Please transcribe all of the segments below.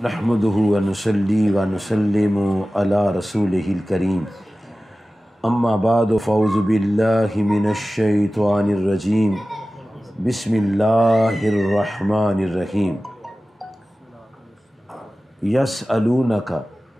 نحمده ونصلي ونسلم على رسوله الكريم. أما بعد فأعوذ بالله من الشيطان الرجيم. بسم الله الرحمن الرحيم. يسألونك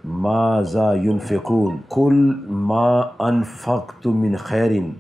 ماذا ينفقون؟ قل ما أنفقتم من خير.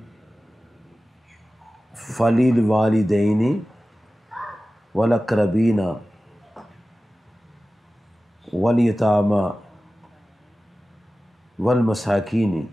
فللوالدين والاقربين والیتامہ والمساکین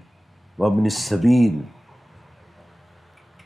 وابن السبیل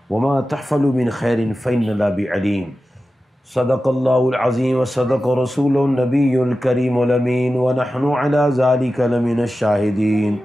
وما تحفل من خیر فإن اللہ بعلیم. صدق اللہ العظیم وصدق رسول النبی الکریم الامین ونحن على ذلك لمن الشاہدین.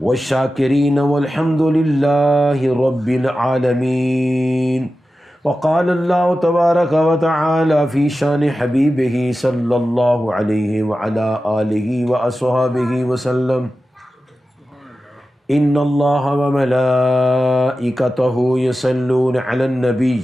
والشاکرین والحمد للہ رب العالمین. وقال اللہ تبارک و تعالی فی شان حبیبہ صلی اللہ علیہ وعلا آلہ واصحابہ وسلم ان اللہ وملائکتہ یصلون علی النبی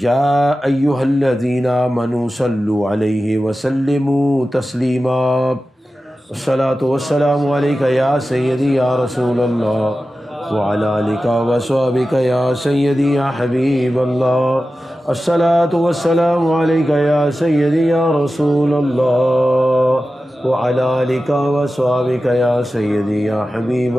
یا ایہا الذین آمنوا صلوا علیہ وسلموا تسلیما والصلاة والسلام علیکہ یا سیدی یا رسول اللہ وعلى آلك وصحبك يا سيدي يا حبيب الله. الصلاة والسلام عليك يا سيدي يا رسول الله. وعلى آلك وصحبك يا سيدي يا حبيب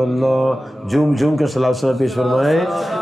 الله. جم جم کے صلاة والسلام پیش فرمائے.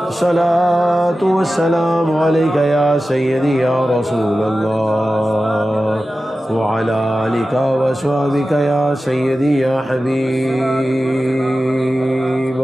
الصلاة والسلام عليك يا سيدي يا رسول الله. وعلى آلك وصحبك يا سيدي يا حبيب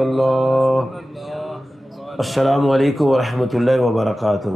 الله. السلام علیکم ورحمۃ اللہ وبرکاتہ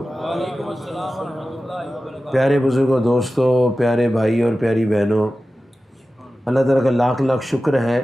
پیارے بزرگوں، دوستوں، پیارے بھائی اور پیاری بہنوں، اللہ تعالیٰ کا لاکھ لاکھ شکر ہے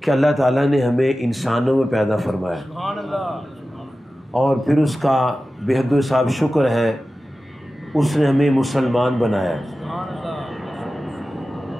کہ اللہ تعالیٰ نے ہمیں انسانوں میں پیدا فرمایا اور پھر اس کا بےحد و صاحب شکر ہے اس نے ہمیں مسلمان بنایا۔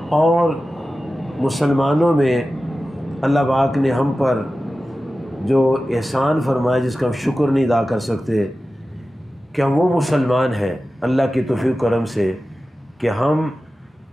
اور مسلمانوں میں اللہ پاک نے ہم پر جو احسان فرمایا، جس کا ہم شکر نہیں ادا کر سکتے، کہ ہم وہ مسلمان ہیں اللہ کی توفیق کرم سے کہ ہم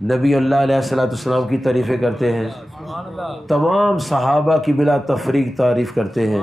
نبی اللہ علیہ السلاۃ السلام کی تعریفیں کرتے ہیں۔ تمام صحابہ کی بلا تفریق تعریف کرتے ہیں۔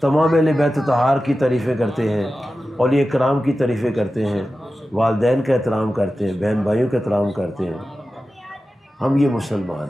تمام اہل بیت تہار کی تعریفیں کرتے ہیں۔ اولیاء کرام کی تعریفیں کرتے ہیں۔ والدین کا احترام کرتے ہیں، بہن بھائیوں کا احترام کرتے ہیں۔ ہم یہ مسلمان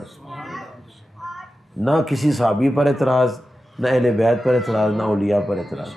نہ کسی صحابی پر اعتراض، نہ اہل بیت پر اعتراض، نہ اولیاء پر اعتراض۔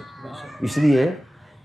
اس لیے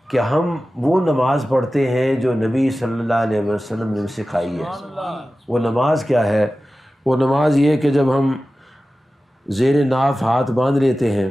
کہ ہم وہ نماز پڑھتے ہیں جو نبی صلی اللہ علیہ وسلم نے سکھائی ہے۔ وہ نماز کیا ہے؟ وہ نماز یہ کہ جب ہم زیر ناف ہاتھ باندھ لیتے ہیں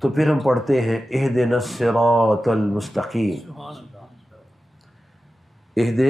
تو پھر ہم پڑھتے ہیں عہد نصرات المستقیم۔ عہد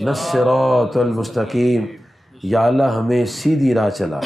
نصرات المستقیم۔ یا اللہ ہمیں سیدھی راہ چلا۔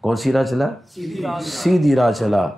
کون سی راہ چلا؟ سیدھی راہ چلا۔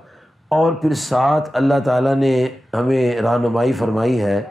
اور پھر ساتھ اللہ تعالیٰ نے ہمیں رہنمائی فرمائی ہے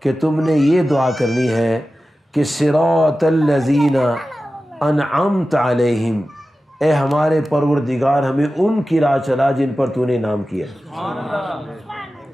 کہ تم نے یہ دعا کرنی ہے کہ سراط الزین انعمت علیہم اے ہمارے پروردگار ہمیں ان کی راہ چلا جن پر تو نے نام کیا۔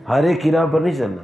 ہر ایک کی راہ پر نہیں چلنا۔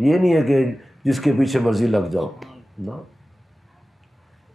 یہ نہیں ہے کہ جس کے پیچھے مرضی لگ جاؤ۔ نا۔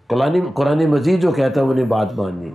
قرآن قرآن مجید جو کہتا ہے انہیں بات ماننی۔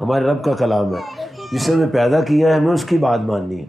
ہمارے رب کا کلام ہے۔ جس نے ہمیں پیدا کیا ہے، ہمیں اس کی بات ماننی ہے۔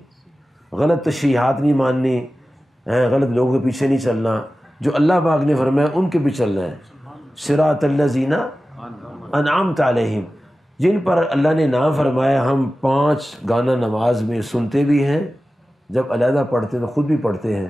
غلط تشریحات نہیں ماننی ہے غلط لوگوں کے پیچھے نہیں چلنا۔ جو اللہ پاک نے فرمایا، ان کے پیچھے چلنا ہے۔ سراۃ اللہ زینہ انعام تعلیم جن پر اللہ نے نام فرمایا، ہم پانچ گانا نماز میں سنتے بھی ہیں۔ جب علیحدہ پڑھتے تو خود بھی پڑھتے ہیں۔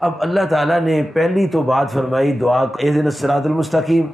اب اللہ تعالیٰ نے پہلی تو بات فرمائی، دعا دن سراۃ المستقیم،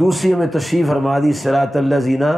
دوسری ہمیں تشریف فرما دی سراۃ اللہ زینہ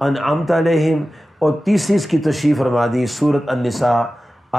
انعامت علیہم، اور تیسری اس کی تشریف فرما دی صورت النساء،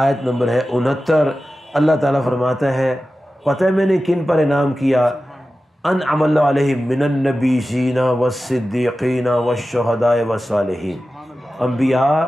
آیت نمبر ہے انہتر۔ اللہ تعالیٰ فرماتا ہے، پتہ میں نے کن پر انعام کیا؟ ان ام اللہ علیہ من النبی جینا و صدیقینہ و شہداء و صالحین انبیاء،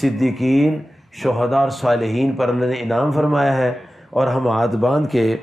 صدیقین، شہداء صالحین پر اللہ نے انعام فرمایا ہے۔ اور ہم ہاتھ باندھ کے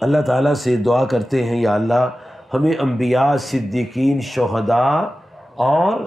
اللہ تعالیٰ سے دعا کرتے ہیں، یا اللہ، ہمیں انبیاء، صدیقین، شہداء اور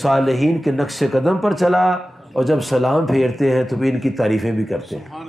صالحین کے نقش قدم پر چلا اور جب سلام پھیرتے ہیں تو بھی ان کی تعریفیں بھی کرتے ہیں۔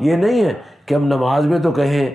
یہ نہیں ہے کہ ہم نماز میں تو کہیں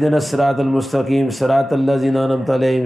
دن اسرات المستقیم سرات اللہ زینانم تعلیم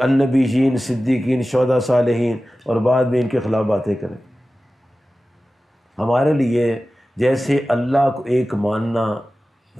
النبی جین صدیقین شودا صالحین، اور بعد میں ان کے خلاف باتیں کریں۔ ہمارے لیے جیسے اللہ کو ایک ماننا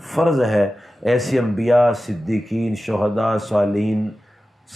فرض ہے، ایسے انبیاء، صدیقین، شہداء، صالحین،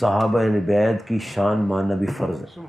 صحابہ بیت کی شان ماننا بھی فرض ہے۔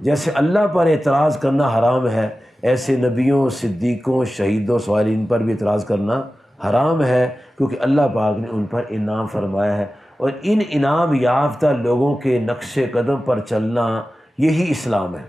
جیسے اللہ پر اعتراض کرنا حرام ہے، ایسے نبیوں، صدیقوں، شہیدوں، صالحین پر بھی اعتراض کرنا حرام ہے، کیونکہ اللہ پاک نے ان پر انعام فرمایا ہے۔ اور ان انعام یافتہ لوگوں کے نقش قدم پر چلنا یہی اسلام ہے۔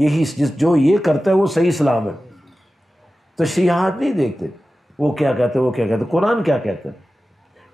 یہی جس جو یہ کرتا ہے وہ صحیح اسلام ہے۔ تو نہیں دیکھتے۔ وہ کیا کہتے وہ کیا کہتے قرآن کیا کہتے ہیں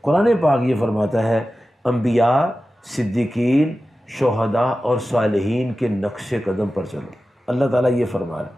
قرآن پاک یہ فرماتا ہے، انبیاء، صدیقین شہداء اور صالحین کے نقش قدم پر چلو۔ اللہ تعالیٰ یہ فرما رہا ہے۔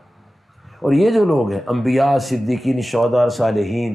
اور یہ جو لوگ ہیں، انبیاء، صدیقین شہداء اور صالحین،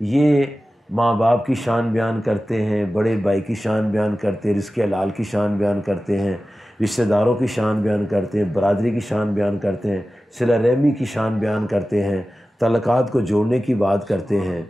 یہ ماں باپ کی شان بیان کرتے ہیں، بڑے بھائی کی شان بیان کرتے ہیں، رزق حلال کی شان بیان کرتے ہیں، رشتہ داروں کی شان بیان کرتے ہیں، برادری کی شان بیان کرتے ہیں، صلہ رحمی کی شان بیان کرتے ہیں تعلقات کو جوڑنے کی بات کرتے ہیں،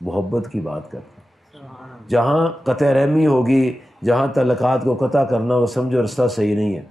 محبت کی بات کرتے ہیں۔ جہاں قطع رحمی ہوگی، جہاں تعلقات کو قطع کرنا وہ سمجھو رستہ صحیح نہیں ہے۔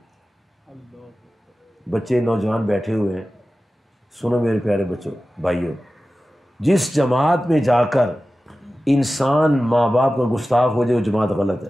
بچے نوجوان بیٹھے ہوئے ہیں۔ سنو میرے پیارے بچوں، بھائیوں، جس جماعت میں جا کر انسان ماں باپ کا گستاخ ہو جائے وہ جماعت غلط ہے۔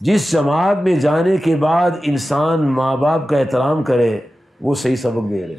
جس جماعت میں جانے کے بعد انسان ماں باپ کا احترام کرے، وہ صحیح سبق دے رہے۔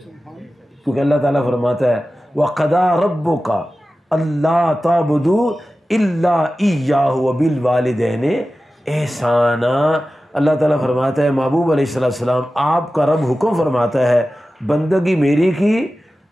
کیونکہ اللہ تعالیٰ فرماتا ہے وہ قدا رب کا اللہ تابدو اللہ بل والدین احسانہ اللہ تعالیٰ فرماتا ہے، محبوب علیہ السلام، آپ کا رب حکم فرماتا ہے، بندگی میری کی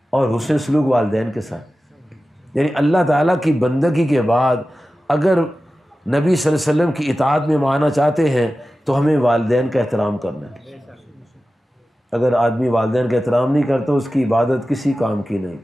اور حسن سلوک والدین کے ساتھ۔ یعنی اللہ تعالیٰ کی بندگی کے بعد اگر نبی صلی اللہ علیہ وسلم کی اطاعت میں مانا چاہتے ہیں تو ہمیں والدین کا احترام کرنا ہے۔ اگر آدمی والدین کا احترام نہیں کرتا، اس کی عبادت کسی کام کی نہیں۔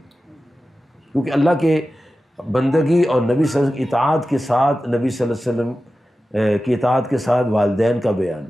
کیونکہ اللہ کے بندگی اور نبی صلی اللہ علیہ وسلم اطاعت کے ساتھ، نبی صلی اللہ علیہ وسلم کی اطاعت کے ساتھ والدین کا بیان۔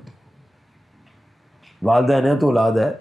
والدین ہے تو اولاد ہے۔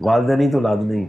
والدین ہی تو اولاد نہیں۔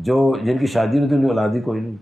جو جن کی شادی نہیں تو انہیں اولاد ہی کوئی نہیں۔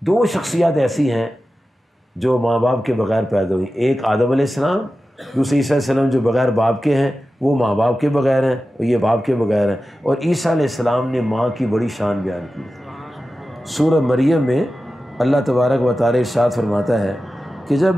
دو شخصیات ایسی ہیں جو ماں باپ کے بغیر پیدا ہوئی۔ ایک آدم علیہ السلام دوسرے عیسیٰ علیہ السلام جو بغیر باپ کے ہیں، وہ ماں باپ کے بغیر ہیں اور یہ باپ کے بغیر ہیں۔ اور عیسیٰ علیہ السلام نے ماں کی بڑی شان بیان کی۔ سورہ مریم میں اللہ تبارک و تعالی ارشاد فرماتا ہے کہ جب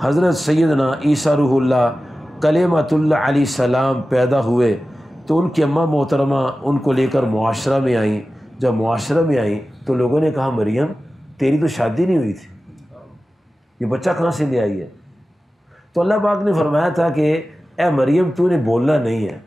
حضرت سیدنا عیسیٰ روح اللہ کلیمۃ اللہ علیہ السلام پیدا ہوئے تو ان کی اماں محترمہ ان کو لے کر معاشرہ میں آئیں۔ جب معاشرہ میں آئیں تو لوگوں نے کہا، مریم، تیری تو شادی نہیں ہوئی تھی۔ یہ بچہ کہاں سے لے آئی ہے؟ تو اللہ پاک نے فرمایا تھا کہ، اے مریم، تو نے بولنا نہیں ہے۔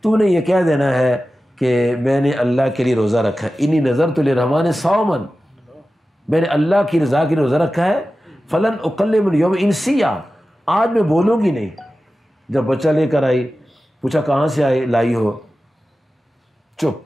تو نے یہ کہہ دینا ہے کہ میں نے اللہ کے لیے روزہ رکھا ہے۔ انی نظر تو لے رحمان ساؤمن میں نے اللہ کی رضا کے لیے روزہ رکھا ہے۔ فلاں اقل یوم انسی آج میں بولوں گی نہیں۔ جب بچہ لے کر آئی پوچھا کہاں سے آئی لائی ہو؟ چپ۔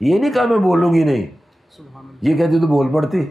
یہ نہیں کہا میں بولوں گی نہیں۔ یہ کہتی تو بول پڑتی۔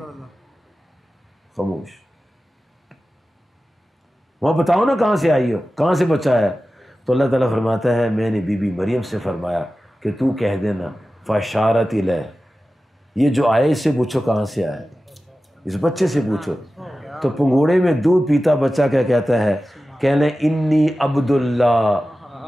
خاموش۔ وہاں بتاؤ نا کہاں سے آئی ہو؟ کہاں سے بچہ ہے؟ تو اللہ تعالیٰ فرماتا ہے میں نے بی بی مریم سے فرمایا کہ تو کہہ دینا فاشارت لے یہ جو آئے اس سے پوچھو کہاں سے آئے۔ اس بچے سے پوچھو۔ تو پنگوڑے میں دودھ پیتا بچہ کیا کہتا ہے؟ کہنے انی عبد اللہ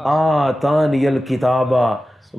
آتانی الکتابہ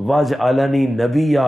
وج علنی نبیہ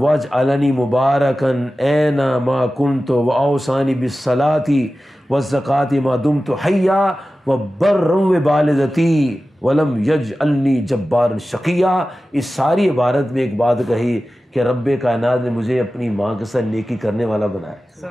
وج علنی مبارکن اینا ما کن تو و اوسانی بصلاتی و زکاتی ما دم تو حیا و برم و بالدتی ولم یج النی جبار شقیہ اس ساری عبارت میں ایک بات کہی کہ رب کائنات نے مجھے اپنی ماں کے ساتھ نیکی کرنے والا بنایا۔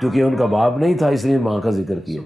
کیونکہ ان کا باپ نہیں تھا اس لیے ماں کا ذکر کیا۔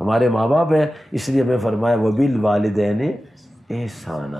ہمارے ماں باپ ہیں، اس لیے ہمیں فرمایا وبیل والدین احسانہ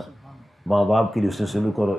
ماں باپ کے لیے اس نے سلو کرو۔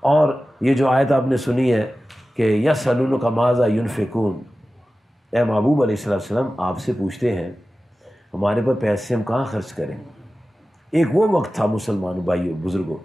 اور یہ جو آیت آپ نے سنی ہے کہ یس سلون کا ماضا یونفکون اے محبوب علیہ السلام آپ سے پوچھتے ہیں، ہمارے پر پیسے ہم کہاں خرچ کریں؟ ایک وہ وقت تھا مسلمان بھائیوں بزرگوں۔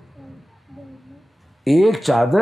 ایک چادر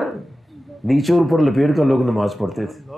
نیچے اور اوپر لپیٹ کر لوگ نماز پڑھتے تھے۔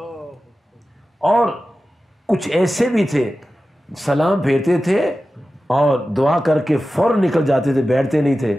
اور کچھ ایسے بھی تھے سلام پھیرتے تھے اور دعا کر کے فوراً نکل جاتے تھے، بیٹھتے نہیں تھے۔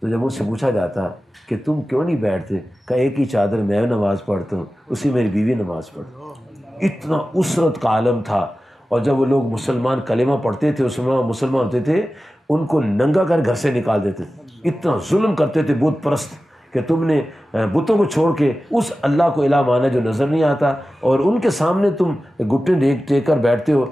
تو جب اس سے پوچھا جاتا کہ تم کیوں نہیں بیٹھتے؟ کہ ایک ہی چادر میں نماز پڑھتا ہوں، اسی میری بیوی نماز پڑھتی اتنا اسرت کا عالم تھا۔ اور جب وہ لوگ مسلمان کلمہ پڑھتے تھے، اس میں مسلمان ہوتے تھے، ان کو ننگا کر گھر سے نکال دیتے اتنا ظلم کرتے تھے بت پرست کہ تم نے بتوں کو چھوڑ کے اس اللہ کو الہ مانا جو نظر نہیں آتا۔ اور ان کے سامنے تم گٹے ٹیک ٹیک کر بیٹھتے ہو۔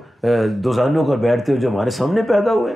دوزانوں کر بیٹھتے ہو جو ہمارے سامنے پیدا ہوئے۔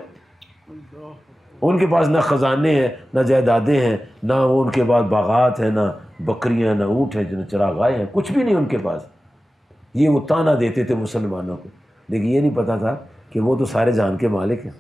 ان کے پاس نہ خزانے ہیں نہ جائیدادیں ہیں نہ وہ ان کے پاس باغات ہیں نہ بکریاں نہ اونٹ ہیں نہ چراغائے ہیں کچھ بھی نہیں ان کے پاس۔ یہ وہ تانا دیتے تھے مسلمانوں کو۔ لیکن یہ نہیں پتا تھا کہ وہ تو سارے جان کے مالک ہیں۔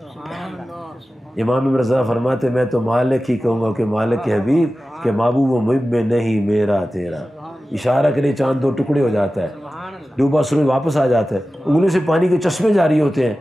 امام رضا فرماتے میں تو مالک ہی کہوں گا کہ مالک حبیب کہ محبوب و مب میں نہیں میرا تیرا۔ اشارہ کرے چاند دو ٹکڑے ہو جاتا ہے۔ ڈوبا سروج واپس آ جاتا ہے۔ انگلیوں سے پانی کے چشمے جاری ہوتے ہیں۔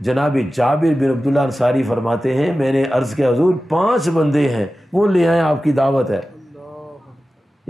جناب جابر بن عبداللہ انصاری فرماتے ہیں، میں نے عرض کے حضور پانچ بندے ہیں، وہ لے آئے آپ کی دعوت ہے۔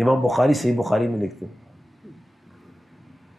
امام بخاری صحیح بخاری میں لکھتے ہیں۔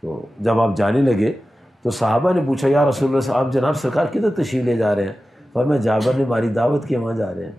تو جب آپ جانے لگے تو صحابہ نے پوچھا، یا رسول اللہ صاحب جناب سرکار کدھر تشریف لے جا رہے ہیں؟ اور میں جابر نے ہماری دعوت کی وہاں جا رہے ہیں۔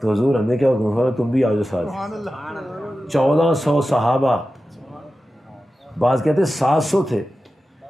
تو حضور ہمیں کیا حکم؟ تم بھی آؤ جو ساتھ۔ چودہ سو صحابہ بعض کہتے سات سو تھے۔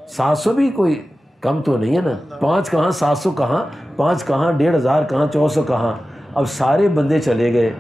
سات سو بھی کوئی کم تو نہیں ہے نا۔ پانچ کہاں، سات سو کہاں، پانچ کہاں، ڈیڑھ ہزار کہاں، چودہ سو کہاں۔ اب سارے بندے چلے گئے۔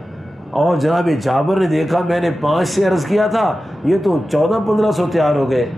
اور جناب جابر نے دیکھا، میں نے پانچ سے عرض کیا تھا، یہ تو چودہ پندرہ سو تیار ہو گئے،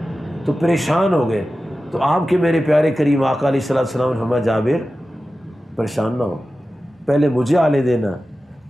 تو پریشان ہو گئے۔ تو آپ کے میرے پیارے کریم آقا علیہ السلام السلام ہمارا جابر، پریشان نہ ہو۔ پہلے مجھے آلے دینا۔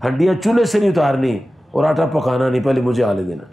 ہنڈیاں چولہے سے نہیں اتارنی اور آٹا پکانا نہیں، پہلے مجھے آلے دینا۔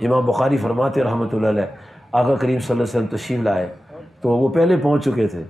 امام بخاری فرماتے رحمۃ اللہ علیہ، آقا کریم صلی اللہ علیہ وسلم تشریف لائے۔ تو وہ پہلے پہنچ چکے تھے۔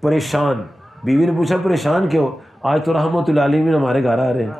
پریشان۔ بیوی نے پوچھا، پریشان کیوں؟ آج تو رحمۃ اللہ علیہ ہمارے گھر آ رہے ہیں۔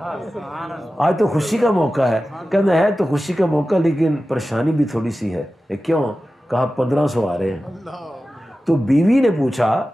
آج تو خوشی کا موقع ہے۔ کہنا ہے تو خوشی کا موقع، لیکن پریشانی بھی تھوڑی سی ہے۔ کیوں؟ کہا، پندرہ سو آ رہے ہیں۔ تو بیوی نے پوچھا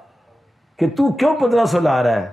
کہ تو کیوں پندرہ سو لا رہا ہے؟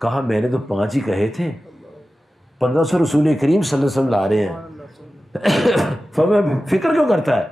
کہا، میں نے تو پانچ ہی کہے تھے۔ پندرہ سو رسول کریم صلی اللہ علیہ وسلم لا رہے ہیں۔ فکر کیوں کرتا ہے؟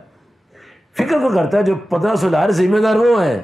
فکر کیوں کرتا ہے جو پندرہ سو لا ذمہ دار وہ ہیں؟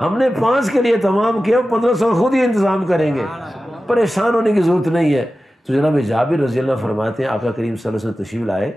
ہم نے پانچ کے لیے تمام کیا پندرہ سو خود ہی انتظام کریں گے۔ پریشان ہونے کی ضرورت نہیں ہے۔ تو جناب جابر رضی اللہ فرماتے ہیں، آقا کریم صلی اللہ علیہ وسلم تشریف لائے۔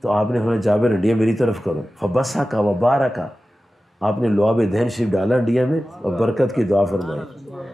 تو آپ نے ہمیں جابر، انڈیا میری طرف کرو۔ فبسا کا وبارہ کا آپ نے لعاب دہن شریف ڈالا انڈیا میں اور برکت کی دعا فرمائی۔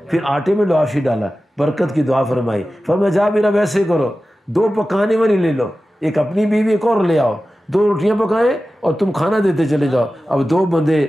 پھر آٹے میں لعاب شریف ڈالا، برکت کی دعا فرمائی۔ فرمایا جا میرا ویسے کرو۔ دو پکانے والی لے لو۔ ایک اپنی بیوی ایک اور لے آؤ۔ دو روٹیاں پکائیں اور تم کھانا دیتے چلے جاؤ۔ اب دو بندے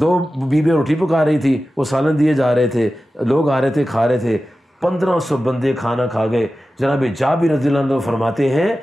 دو بیوی روٹی پکا رہی تھی وہ سالن دیے جا رہے تھے لوگ آ رہے تھے کھا رہے تھے۔ پندرہ سو بندے کھانا کھا گئے۔ جناب جا بھی رضی اللہ عنہ فرماتے ہیں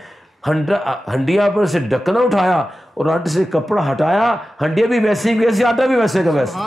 ہنڈیا پر سے ڈکنا اٹھایا اور آٹے سے کپڑا ہٹایا۔ ہنڈیا بھی ویسے ہی ویسے آٹا بھی ویسے کا ویسے۔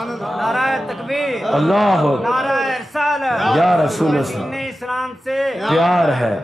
اللہ۔ یا رسول پیار ہے۔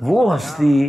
وہ ہستی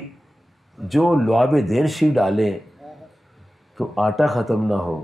جو لعاب دین شی ڈالے تو آٹا ختم نہ ہو،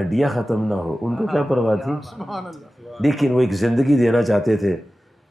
ہڈیاں ختم نہ ہو۔ ان کو کیا پرواہ تھی؟ لیکن وہ ایک زندگی دینا چاہتے تھے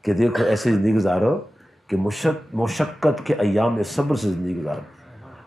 کہ دیکھو ایسی زندگی گزارو کہ مشق، مشقت کے ایام میں صبر سے زندگی گزارو۔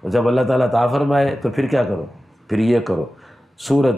اور جب اللہ تعالیٰ تا فرمائے تو پھر کیا کرو؟ پھر یہ کرو۔ سورت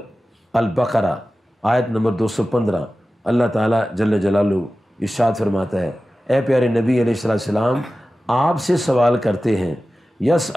البقرہ، آیت نمبر دو سو پندرہ۔ اللہ تعالیٰ جل جلالو ارشاد فرماتا ہے، اے پیارے نبی علیہ السلام آپ سے سوال کرتے ہیں یس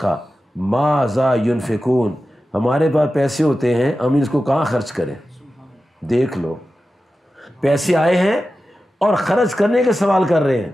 کا ما ذا یونفکون ہمارے پاس پیسے ہوتے ہیں، ہم اس کو کہاں خرچ کریں؟ دیکھ لو، پیسے آئے ہیں اور خرچ کرنے کے سوال کر رہے ہیں۔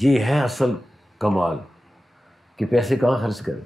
یہ ہے اصل کمال، کہ پیسے کہاں خرچ کریں؟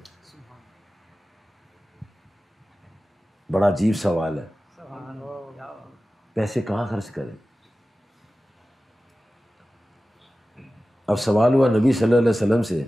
بڑا عجیب سوال ہے۔ پیسے کہاں خرچ کریں؟ اب سوال ہوا نبی صلی اللہ علیہ وسلم سے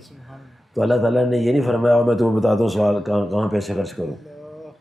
تو اللہ تعالیٰ نے یہ نہیں فرمایا میں تمہیں بتاتا ہوں سوال کہاں کہاں پیسے خرچ کروں؟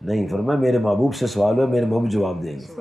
نہیں فرمایا میرے محبوب سے سوال ہوا میرے محبوب جواب دیں گے۔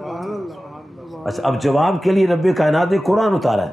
اچھا اب جواب کے لیے رب کائنات نے قرآن اتارا ہے۔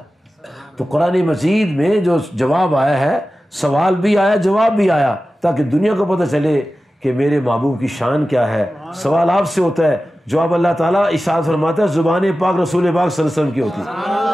تو قرآن مجید میں جو جواب آیا ہے سوال بھی آیا جواب بھی آیا تاکہ دنیا کو پتہ چلے کہ میرے محبوب کی شان کیا ہے۔ سوال آپ سے ہوتا ہے جواب اللہ تعالیٰ اشاد فرماتا ہے زبان پاک رسول پاک صلی اللہ علیہ وسلم کی ہوتی ہے۔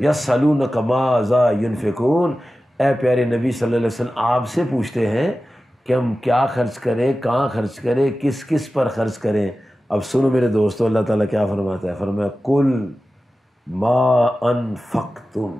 یا سلون کما ذا یونفکون اے پیارے نبی صلی اللہ علیہ وسلم آپ سے پوچھتے ہیں کہ ہم کیا خرچ کریں کہاں خرچ کریں کس کس پر خرچ کریں؟ اب سنو میرے دوستو اللہ تعالیٰ کیا فرماتا ہے؟ فرمایا کل ما ان تم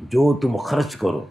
جو تم خرچ کرو۔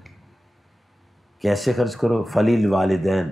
کیسے خرچ کرو؟ فلیل والدین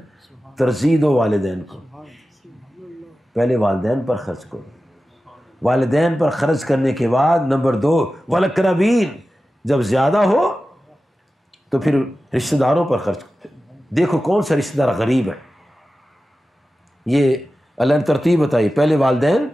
ترزید و والدین کو۔ پہلے والدین پر خرچ کرو۔ والدین پر خرچ کرنے کے بعد، نمبر دو ولقربین جب زیادہ ہو تو پھر رشتہ داروں پر خرچ۔ دیکھو کون سا رشتہ دار غریب ہے۔ یہ اللہ نے ترتیب بتائی، پہلے والدین،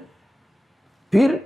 پھر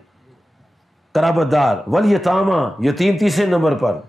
قرابت دار ولیتامہ یتیم تیسرے نمبر پر۔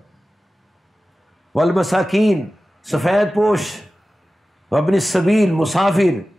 ولبساکین سفید پوش وبن صبیل مسافر۔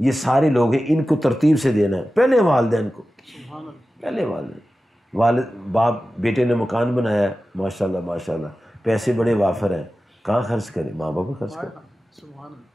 یہ سارے لوگ ہیں ان کو ترتیب سے دینا ہے۔ پہلے والدین کو۔ پہلے والدین۔ والد باپ بیٹے نے مکان بنایا ہے ماشاء اللہ ماشاء اللہ پیسے بڑے وافر ہیں۔ کہاں خرچ کرے ماں باپ خرچ کرے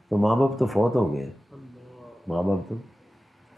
تو ماں باپ تو فوت ہو گئے۔ ماں باپ تو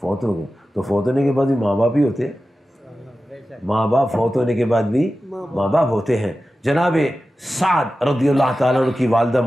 فوت ہو گئے۔ تو فوت ہونے کے بعد بھی ماں باپ ہی ہوتے ہیں۔ ماں باپ فوت ہونے کے بعد بھی ماں باپ ہوتے ہیں۔ جناب سعد رضی اللہ تعالیٰ عنہ کی والدہ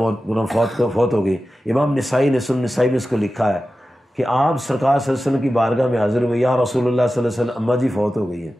فوت فوت ہو گئی۔ امام نسائی نے سن نسائی میں اس کو لکھا ہے۔ کہ آپ سرکار صلی اللہ علیہ وسلم کی بارگاہ میں حاضر ہوئے، یا رسول اللہ صلی اللہ علیہ وسلم اماں جی فوت ہو گئی ہیں۔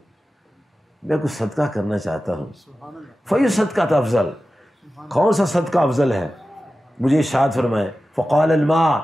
میں کچھ صدقہ کرنا چاہتا ہوں۔ فی صدقہ تو افضل، کون سا صدقہ افضل ہے؟ مجھے شاد فرمائے، فقال الماء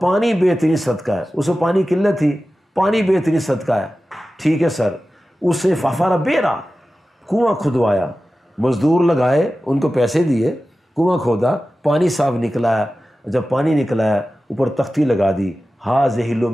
پانی بہترین صدقہ ہے۔ اس کو پانی قلت تھی، پانی بہترین صدقہ ہے۔ ٹھیک ہے سر۔ اس نے ففارہ بیرا کنواں کھدوایا۔ مزدور لگائے، ان کو پیسے دیے، کنواں کھودا، پانی صاف نکلا جب پانی نکلا اوپر تختی لگا دی۔ ہا ذہل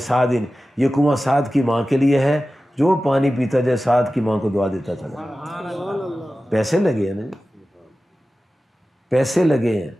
سعدن۔ یہ کنواں سعد کی ماں کے لیے ہے۔ جو پانی پیتا جائے سعد کی ماں کو دعا دیتا چلا پیسے لگے ہیں نا جی؟ پیسے لگے ہیں۔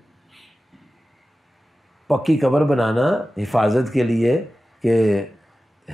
پکی قبر بنانا حفاظت کے لیے کہ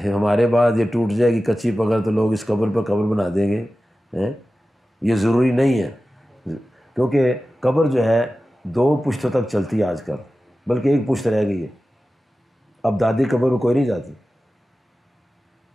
ہمارے بعد یہ ٹوٹ جائے گی، کچی پکڑ تو لوگ اس قبر پر قبر بنا دیں گے۔ یہ ضروری نہیں ہے۔ کیونکہ قبر جو ہے دو پشتوں تک چلتی ہے آج کل۔ بلکہ ایک پشت رہ گئی ہے۔ اب دادی قبر میں کوئی نہیں جاتی۔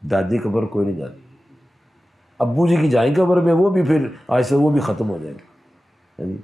دادی قبر کوئی نہیں جاتی۔ ابو جی کی جائیں قبر میں، وہ بھی پھر آج سے وہ بھی ختم ہو جائیں گے۔ یعنی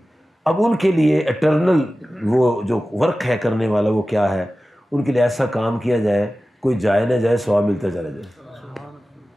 اب ان کے لیے اٹرنل وہ جو ورک ہے کرنے والا، وہ کیا ہے؟ ان کے لیے ایسا کام کیا جائے، کوئی جائے نہ جائے سواب ملتا چلا جائے۔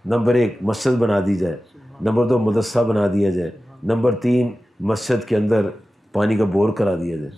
نمبر ایک، مسجد بنا دی جائے۔ نمبر دو، مدرسہ بنا دیا جائے۔ نمبر تین، مسجد کے اندر پانی کا بور کرا دیا جائے۔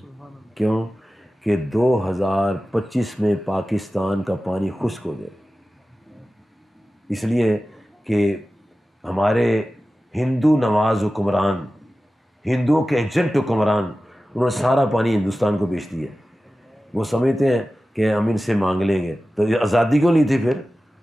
کیوں؟ کہ دو ہزار پچیس میں پاکستان کا پانی خشک ہو جائے۔ اس لیے کہ ہمارے ہندو نواز حکمران ہندوؤں کے ایجنٹ حکمران انہوں نے سارا پانی ہندوستان کو بیچ دیا۔ وہ سمجھتے ہیں کہ ہم ان سے مانگ لیں گے۔ تو یہ آزادی کیوں نہیں تھی پھر؟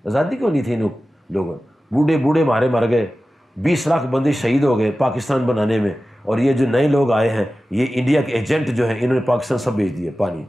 آزادی کیوں نہیں تھی ان لوگوں؟ بوڑھے بوڑھے مارے مر گئے۔ بیس لاکھ بندے شہید ہو گئے پاکستان بنانے میں۔ اور یہ جو نئے لوگ آئے ہیں، یہ انڈیا کے ایجنٹ جو ہیں، انہوں نے پاکستان سب بیچ دیا، پانی۔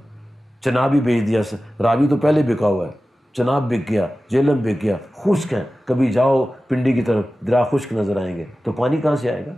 چناب بھی بیچ دیا، راوی تو پہلے بکا ہوا ہے۔ چناب بک گیا، جیلم بک گیا، خشک ہیں۔ کبھی جاؤ پنڈی کی طرف، درا خشک نظر آئیں گے۔ تو پانی کہاں سے آئے گا؟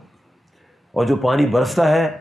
اور جو پانی برستا ہے،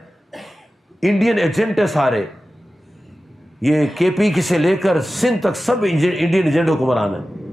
انڈین ایجنٹ ہے سارے۔ یہ کے پی کی سے لے کر سندھ تک سب انڈین ایجنٹ حکمران ہیں۔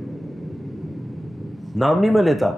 نام نہیں میں لیتا۔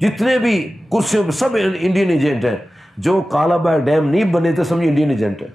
جتنے بھی کرسیوں سب انڈین ایجنٹ ہیں۔ جو کالا باغ ڈیم نہیں بنے تو سمجھے انڈین ایجنٹ ہے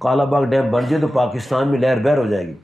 کالا باغ ڈیم بن جائے تو پاکستان میں لہر بہر ہو جائے گی۔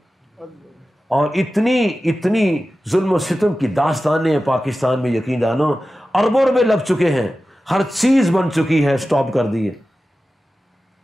اور اتنی اتنی ظلم و ستم کی داستانیں پاکستان میں یقین جانو اربوں روپے لگ چکے ہیں۔ ہر چیز بن چکی ہے اسٹاپ کر دیے۔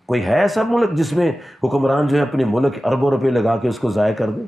کوئی ہے ایسا ملک جس میں حکمران جو ہے اپنے ملک اربوں روپے لگا کے اس کو ضائع کر دے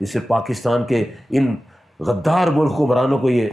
جسے پاکستان کے ان غدار ملک حکمرانوں کو یہ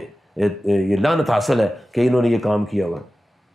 یہ لانت حاصل ہے کہ انہوں نے یہ کام کیا ہوا۔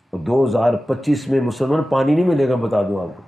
اور دو ہزار پچیس میں مسلمان پانی نہیں ملے گا بتا دوں آپ کو۔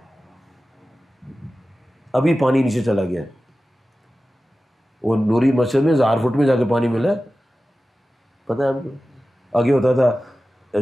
ابھی پانی نیچے چلا گیا۔ وہ نوری مسجد میں ہزار فٹ میں جا کے پانی ملا۔ پتہ ہے آپ کو؟ آگے ہوتا تھا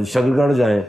شکر گڑھ جائیں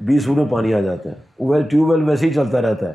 بیس فٹ میں پانی آ جاتا ہے۔ وہ ٹیوب ویل ویسے ہی چلتا رہتا ہے۔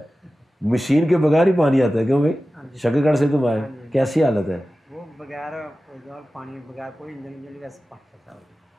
مشین کے بغیر ہی پانی آتا ہے کیوں بھائی؟ ہاں جی۔ شکر گڑھ سے تم آئے۔ کیسی حالت ہے؟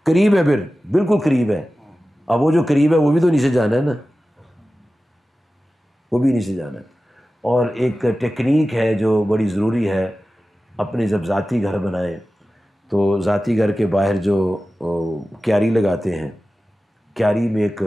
قریب ہے پھر، بالکل قریب ہے۔ اب وہ جو قریب ہے، وہ بھی تو نیچے جانا ہے نا۔ وہ بھی نیچے جانا ہے۔ اور ایک ٹیکنیک ہے جو بڑی ضروری ہے، اپنے جب ذاتی گھر بنائیں، تو ذاتی گھر کے باہر جو کیاری لگاتے ہیں۔ کیاری میں ایک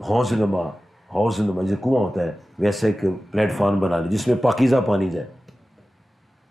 حوض نما ہاؤس جیسے کنواں ہوتا ہے، ویسے ایک پلیٹ فارم بنا لیں، جس میں پاکیزہ پانی جائے۔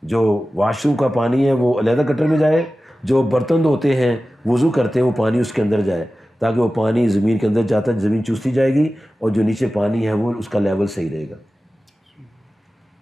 جو واش روم کا پانی ہے وہ علیحدہ کٹر میں جائے، جو برتن ہوتے ہیں، وضو کرتے ہیں، وہ پانی اس کے اندر جائے۔ تاکہ وہ پانی زمین کے اندر جاتا ہے، زمین چوستی جائے گی اور جو نیچے پانی ہے وہ اس کا لیول صحیح رہے گا۔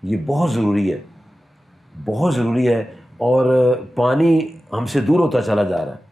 یہ بہت ضروری ہے۔ بہت ضروری ہے۔ اور پانی ہم سے دور ہوتا چلا جا رہا ہے۔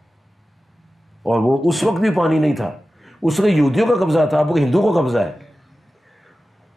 اور وہ اس وقت بھی پانی نہیں تھا۔ اس وقت یہودیوں کا قبضہ تھا، اب ہندو کا قبضہ ہے۔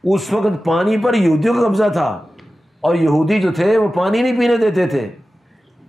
اس وقت پانی پر یہودیوں کا قبضہ تھا۔ اور یہودی جو تھے وہ پانی نہیں پینے دیتے تھے۔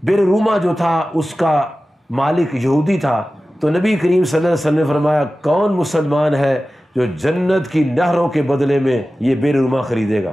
بر روما جو تھا، اس کا مالک یہودی تھا۔ تو نبی کریم صلی اللہ علیہ وسلم نے فرمایا، کون مسلمان ہے جو جنت کی نہروں کے بدلے میں یہ بے روما خریدے گا؟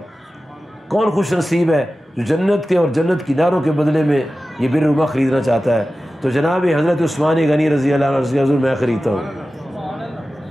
کون خوش نصیب ہے جو جنت کے اور جنت کی نہروں کے بدلے میں یہ بے روما خریدنا چاہتا ہے؟ تو جناب حضرت عثمان غنی رضی اللہ رضی حضور میں خریدتا ہوں۔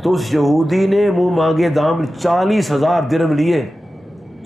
تو اس یہودی نے منہ مانگے دام چالیس ہزار درم لیے۔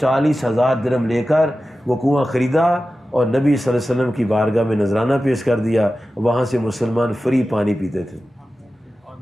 چالیس ہزار درم لے کر وہ کنواں خریدا اور نبی صلی اللہ علیہ وسلم کی بارگاہ میں نذرانہ پیش کر دیا۔ وہاں سے مسلمان فری پانی پیتے تھے۔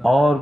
اور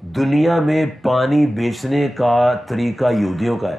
دنیا میں پانی بیچنے کا طریقہ یہودیوں کا ہے۔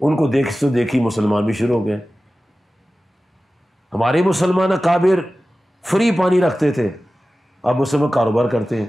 ان کو دیکھ تو دیکھی مسلمان بھی شروع ہو گئے۔ ہمارے مسلمان کابر فری پانی رکھتے تھے۔ اب مسلمان کاروبار کرتے ہیں۔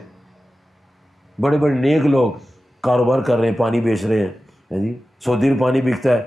بڑے بڑے نیک لوگ کاروبار کر رہے ہیں، پانی بیچ رہے ہیں۔ جی؟ سو دن پانی بکتا ہے۔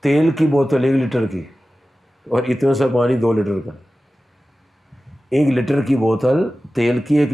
تیل کی بوتل ایک لیٹر کی اور اتنا سا پانی دو لیٹر کا۔ ایک لیٹر کی بوتل تیل کی ایک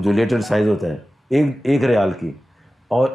جو لیٹر سائز ہوتا ہے، ایک ایک ریال کی۔ اور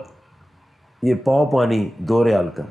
یہ پاؤ پانی دو ریال کا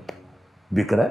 بک رہا ہے۔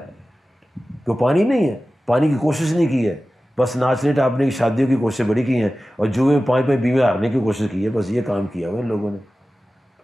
تو پانی نہیں ہے؟ پانی کی کوشش نہیں کی ہے۔ بس ناچنے ٹاپنے کی شادیوں کی کوششیں بڑی کی ہیں اور جوئے پانچ پانچ بیوے ہارنے کی کوشش کی ہے۔ بس یہ کام کیا ہوا ان لوگوں نے۔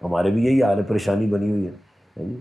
ہمارے بھی یہی حال ہے، پریشانی بنی ہوئی ہے۔ ہاں جی۔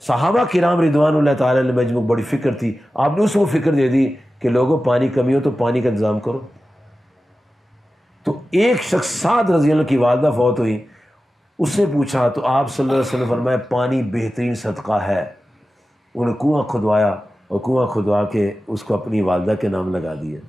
صحابہ کرام ردوان اللہ تعالیٰ نے مجموع بڑی فکر تھی۔ آپ نے اس کو فکر دے دی کہ لوگوں، پانی کمی ہو تو پانی کا انتظام کرو۔ تو ایک شخص سات رضی اللہ کی والدہ فوت ہوئی۔ اس نے پوچھا، تو آپ صلی اللہ علیہ وسلم فرمایا پانی بہترین صدقہ ہے۔ انہیں کنواں کھدوایا اور کنواں کھدوا کے اس کو اپنی والدہ کے نام لگا دیا۔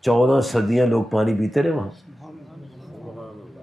چودہ صدیاں لوگ پانی پیتے رہے وہاں۔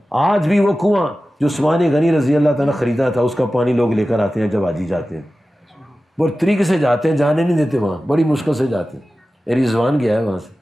آج بھی وہ کنواں جو عثمان غنی رضی اللہ تعالیٰ خریدا تھا، اس کا پانی لوگ لے کر آتے ہیں جب آجی جاتے ہیں۔ بڑے طریقے سے جاتے ہیں، جانے نہیں دیتے وہاں، بڑی مشکل سے جاتے ہیں۔ میری زبان گیا ہے وہاں سے۔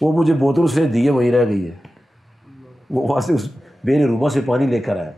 وہ مجھے بوتل اس نے دیے، وہیں رہ گئی ہے۔ وہ وہاں سے اس بے روما سے پانی لے کر آیا۔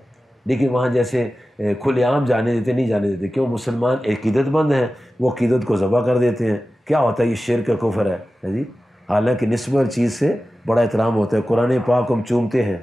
لیکن وہاں جیسے کھلے عام جانے دیتے، نہیں جانے دیتے۔ کیوں؟ مسلمان عقیدت مند ہیں، وہ عقیدت کو ذبح کر دیتے ہیں۔ کیا ہوتا ہے؟ یہ شیر کا کفر ہے۔ جی؟ حالانکہ نسبت چیز سے بڑا احترام ہوتا ہے۔ قرآن پاک ہم چومتے ہیں،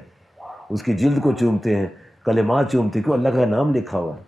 اس کی جلد کو چومتے ہیں۔ کلمات چومتے کیوں اللہ کا نام لکھا ہوا ہے۔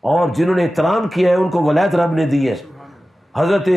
اور جنہوں نے احترام کیا ہے، ان کو ولایت رب نے دی ہے۔ حضرت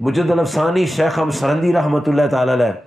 مجد الفسانی شیخ ہم سرندی رحمۃ اللہ تعالی علیہ،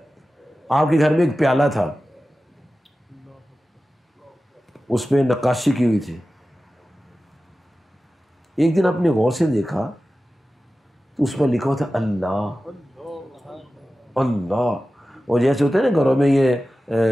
آپ کے گھر میں ایک پیالہ تھا۔ اس پہ نقاشی کی ہوئی تھی۔ ایک دن اپنے غور سے دیکھا، تو اس پر لکھا ہوا تھا، اللہ۔ اللہ۔ اور جیسے ہوتا ہے نا، گھروں میں یہ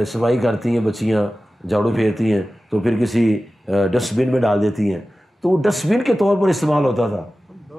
صفائی کرتی ہیں، بچیاں جھاڑو پھیرتی ہیں۔ تو پھر کسی ڈسٹ بن میں ڈال دیتی ہیں۔ تو وہ ڈسٹ بن کے طور پر استعمال ہوتا تھا،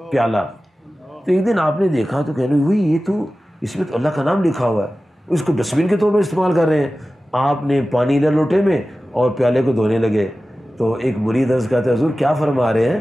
پیالہ۔ تو ایک دن آپ نے دیکھا تو کہنے وہی یہ تو اس میں تو اللہ کا نام لکھا ہوا ہے۔ اس کو ڈسٹ بن کے طور پر استعمال کر رہے ہیں۔ آپ نے پانی لے لوٹے میں اور پیالے کو دھونے لگے۔ تو ایک مرید عرض کہتے حضور کیا فرما رہے ہیں؟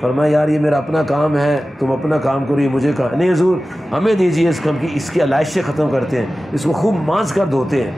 فرمایا یار، یہ میرا اپنا کام ہے، تم اپنا کام کرو، یہ مجھے کہا۔ نہیں، حضور، ہمیں دیجیے اس کم کی، اس کی علائشیں ختم کرتے ہیں۔ اس کو خوب مانچ کر دھوتے ہیں۔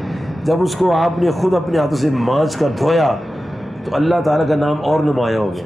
جب اس کو آپ نے خود اپنے ہاتھوں سے مانچ کر دھویا تو اللہ تعالیٰ کا نام اور نمایاں ہو گیا۔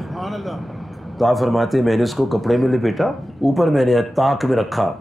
تو آپ فرماتے ہیں میں نے اس کو کپڑے میں لپیٹا اوپر میں نے تاک میں رکھا۔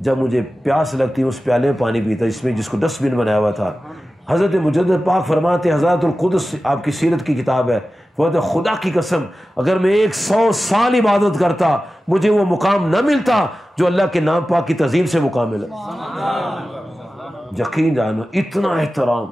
جب مجھے پیاس لگتی اس پیالے میں پانی پیتا جس میں جس کو ڈسٹ بن بنایا ہوا تھا۔ حضرت مجد پاک فرماتے حضرت القدس آپ کی سیرت کی کتاب ہے۔ وہ خدا کی قسم اگر میں ایک سو سال عبادت کرتا مجھے وہ مقام نہ ملتا جو اللہ کے نام پاک کی تظیم سے مقام ملا۔ یقین جانو، اتنا احترام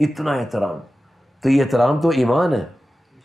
اتنا احترام۔ تو یہ احترام تو ایمان ہے۔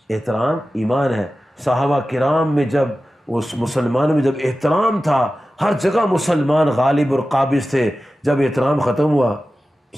احترام ایمان ہے۔ صحابہ کرام میں جب، اس مسلمانوں میں جب احترام تھا، ہر جگہ مسلمان غالب اور قابض تھے۔ جب احترام ختم ہوا،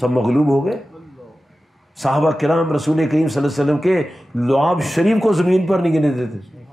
سب مغلوب ہو گئے۔ صحابہ کرام رسول کریم صلی اللہ علیہ وسلم کے لعاب شریف کو زمین پر نہیں گنے دیتے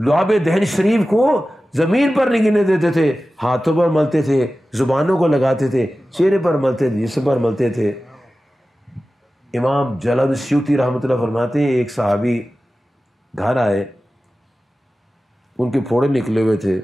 لعاب دہن شریف کو زمین پر نہیں دیتے تھے، ہاتھوں پر ملتے تھے، زبانوں کو لگاتے تھے، چہرے پر ملتے تھے جسم پر ملتے تھے۔ امام جلد سیوتی رحمۃ اللہ فرماتے ہیں، ایک صحابی گھر آئے، ان کے پھوڑے نکلے ہوئے تھے۔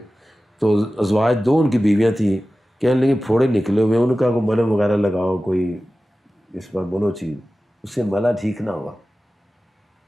تو ازواج دو ان کی بیویاں تھیں، کہنے لگے، پھوڑے نکلے ہوئے، ان کا کوئی ملم وغیرہ لگاؤ، کوئی اس پر بولو چیز، اس سے ملا ٹھیک نہ ہوا۔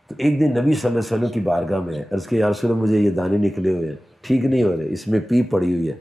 تو ایک دن نبی صلی اللہ علیہ وسلم کی بارگاہ میں ہے عرض کے یارسول مجھے یہ دانے نکلے ہوئے ہیں۔ ٹھیک نہیں ہو رہے، اس میں پیپ پڑی ہوئی ہے،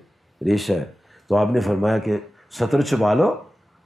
ریشہ ہے۔ تو آپ نے فرمایا کہ سطر چھپا لو،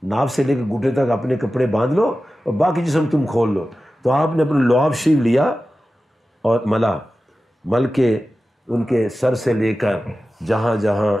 ناف سے لے کے گھٹے تک اپنے کپڑے باندھ لو اور باقی جسم تم کھول لو۔ تو آپ نے اپنا لعاب شریف لیا اور ملا۔ مل کے ان کے سر سے لے کر جہاں جہاں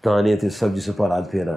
تانے تھے، سب جس پر ہاتھ پھیرا۔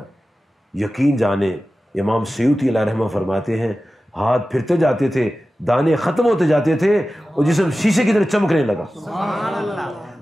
یقین جانے، امام سیوتی علیہ رحمہ فرماتے ہیں، ہاتھ پھرتے جاتے تھے دانے ختم ہوتے جاتے تھے اور جسم شیشے کی طرح چمکنے لگا۔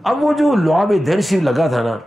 اب وہ جو لعاب دین شریف لگا تھا نا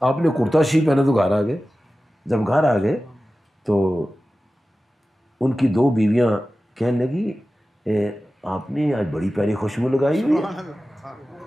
آپ نے کرتا شی پہنا تو گھر آ گئے۔ جب گھر آ گئے تو ان کی دو بیویاں کہنے لگی آپ نے آج بڑی پیاری خوشبو لگائی ہوئی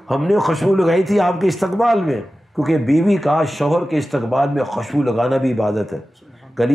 ہم نے خوشبو لگائی تھی آپ کے استقبال میں کیونکہ بیوی کا شوہر کے استقبال میں خوشبو لگانا بھی عبادت ہے۔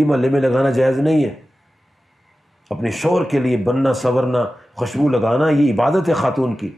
محلے میں لگانا جائز نہیں ہے۔ اپنے شوہر کے لیے بننا، سنورنا، خوشبو لگانا، یہ عبادت ہے خاتون کی۔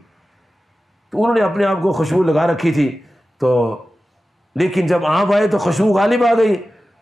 تو انہوں نے اپنے آپ کو خوشبو لگا رکھی تھی۔ تو لیکن جب آپ آئے تو خوشبو غالب آ گئی۔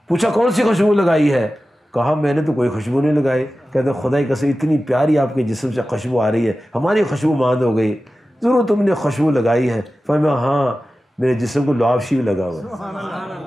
پوچھا، کون سی خوشبو لگائی ہے؟ کہا، میں نے تو کوئی خوشبو نہیں لگائی۔ کہتے خدا قسم، اتنی پیاری آپ کے جسم سے خوشبو آ رہی ہے۔ ہماری خوشبو ماند ہو گئی۔ ضرور تم نے خوشبو لگائی ہے۔ فرما ہاں میرے جسم کو لعاب شریف لگا ہوا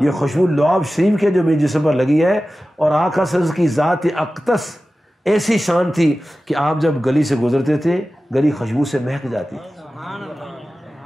یہ خوشبو لعاب شریف کے جو میرے جسم پر لگی ہے، اور آقا سز کی ذات اقتص ایسی شان تھی کہ آپ جب گلی سے گزرتے تھے، گلی خوشبو سے مہک جاتی تھی۔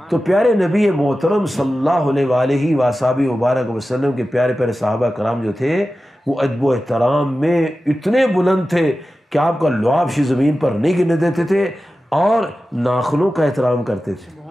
تو پیارے نبی محترم صلی اللہ علیہ وآلہ وصابی مبارک وسلم کے پیارے پیارے صحابہ کرام جو تھے، وہ ادب و احترام میں اتنے بلند تھے کہ آپ کا لعاب شی زمین پر نہیں گرنے دیتے تھے اور ناخنوں کا احترام کرتے تھے۔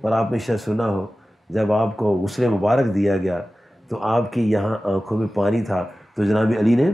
اور آپ نے شاید سنا ہو، جب آپ کو غسل مبارک دیا گیا تو آپ کی یہاں آنکھوں میں پانی تھا۔ تو جناب علی نے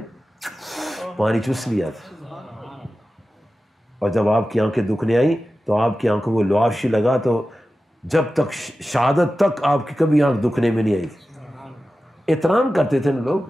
پانی چس لیا تھا۔ اور جب آپ کی آنکھیں دکھنے آئیں تو آپ کی آنکھوں کو لعابشی لگا تو جب تک شہادت تک آپ کی کبھی آنکھ دکھنے میں نہیں آئی تھی۔ احترام کرتے تھے نا لوگ۔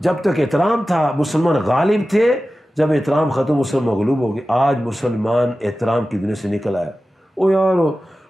جب تک احترام تھا، مسلمان غالب تھے۔ جب احترام ختم مسلم مغلوب ہو گئے۔ آج مسلمان احترام کی دنیا سے نکل آیا۔ او یار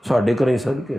ساڈے کریں سن کے۔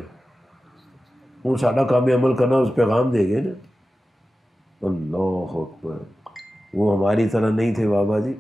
ہوں ساڈا کام عمل کرنا، اس پیغام دے گئے نا۔ اللہ اکبر۔ وہ ہماری طرح نہیں تھے بابا جی۔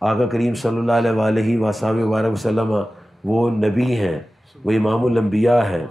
آقا کریم صلی اللہ علیہ وآلہ وصحاب وبارک وسلم وہ نبی ہیں وہ امام الانبیاء ہے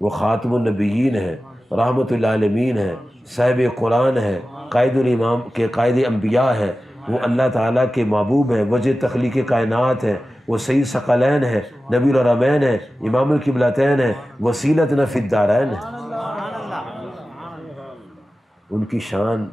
وہ خاتم النبیین ہے رحمۃ العالمین ہے صاحب قرآن ہے قائد الامام کے قائد انبیاء ہے وہ اللہ تعالیٰ کے محبوب ہیں وجہ تخلیق کائنات ہے وہ سعید ثقلین ہے نبی الرمین ہے امام القبلتین ہے وسیلت نفدارین ہے ان کی شان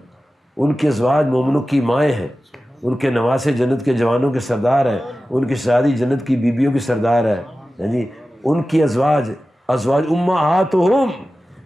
ان کے ازواج مومنوں کی مائیں ہیں، ان کے نواز جنت کے جوانوں کے سردار ہیں، ان کی شادی جنت کی بیبیوں کی سردار ہے یعنی ہاں جی، ان کی ازواج ازواج اما آت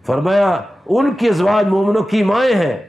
فرمایا، ان کی ازواج مومنوں کی مائیں ہیں۔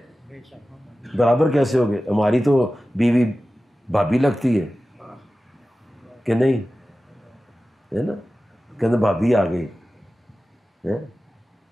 برابر کیسے ہو گئے ہماری تو بیوی بھابھی لگتی ہے۔ کہ نہیں؟ ہے نا؟ کہ بھابھی آ گئی۔ ہاں؟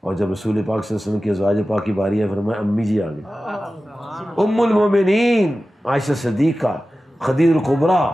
اور جب رسول پاک صلی اللہ علیہ وسلم کی ازواج پاک کی باری ہے فرمایا امی جی آ گئی ام المومنین عائشہ صدیقہ خدیر القبرا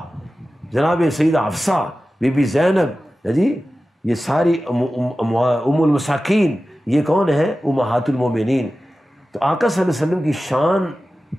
جناب سعید حفصہ بی بی زینب۔ جی یہ ساری ام المساکین یہ کون ہے؟ امہات المومنین۔ تو آقا صلی اللہ علیہ وسلم کی شان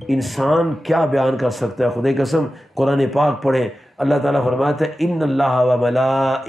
انسان کیا بیان کر سکتا ہے؟ خدا قسم قرآن پاک پڑھیں اللہ تعالیٰ فرماتا ہے ان اللہ و ملا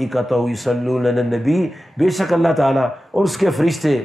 نبی بے شک اللہ تعالیٰ اور اس کے فرشتے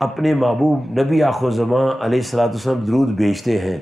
اپنے محبوب نبی آخو زماں علیہ السلاۃ درود بیچتے ہیں۔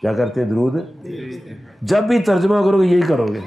کیا کرتے ہیں درود؟ جب بھی ترجمہ کرو گے، یہی کرو گے۔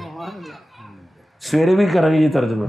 سویرے بھی کریں گے یہ ترجمہ۔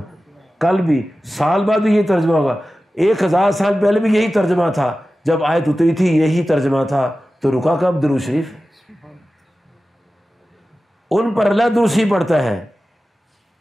کل بھی، سال بعد بھی یہی ترجمہ ہوگا۔ ایک ہزار سال پہلے بھی یہی ترجمہ تھا۔ جب آیت اتری تھی، یہی ترجمہ تھا۔ تو رکا کب درو شریف؟ ان پر اللہ دروسی پڑھتا ہے۔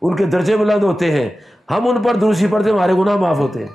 ان کے درجے بلند ہوتے ہیں۔ ہم ان پر دروسی پڑھتے ہمارے گناہ معاف ہوتے ہیں۔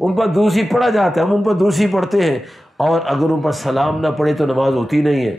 ان پر دوسری پڑھا جاتا ہے، ہم ان پر دوسری پڑھتے ہیں۔ اور اگر ان پر سلام نہ پڑھے تو نماز ہوتی نہیں ہے۔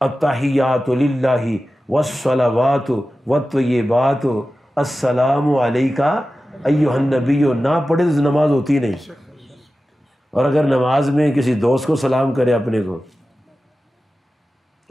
اتحیات للہ وسلوات و تو یہ بات السلام علیکہ ایو النبی، نہ پڑھے تو نماز ہوتی نہیں۔ اور اگر نماز میں کسی دوست کو سلام کرے اپنے کو۔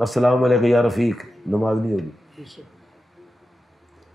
السلام علیکم یا رفیق، نماز نہیں ہوگی۔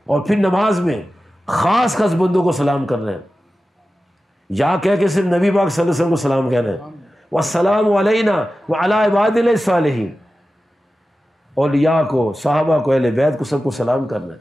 اور پھر نماز میں خاص خاص بندوں کو سلام کرنا ہے یا کہہ کے صرف نبی پاک صلی اللہ علیہ وسلم کو سلام کہنا ہے وہ السلام علینا وہ عباد صالحین اولیاء کو، صحابہ کو، اہل بیت کو سب کو سلام کرنا ہے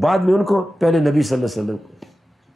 بعد میں ان کو، پہلے نبی صلی اللہ علیہ وسلم کو۔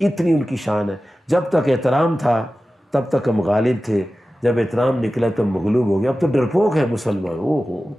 اتنی ان کی شان ہے۔ جب تک احترام تھا، تب تک ہم غالب تھے۔ جب احترام نکلا تب مغلوب ہو گیا۔ اب تو ڈرپوک ہے مسلمان۔ او ہو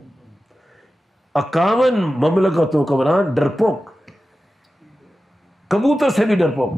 اکاون مملکتوں کمران ڈرپوک۔ کبوتر سے بھی ڈرپوک۔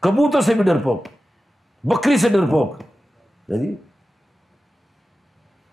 کبوتر سے بھی ڈرپوک۔ بکری سے ڈرپوک۔ جی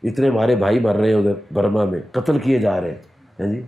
اتنے ہمارے بھائی مر رہے ہیں ادھر برما میں، قتل کیے جا رہے ہیں۔ جی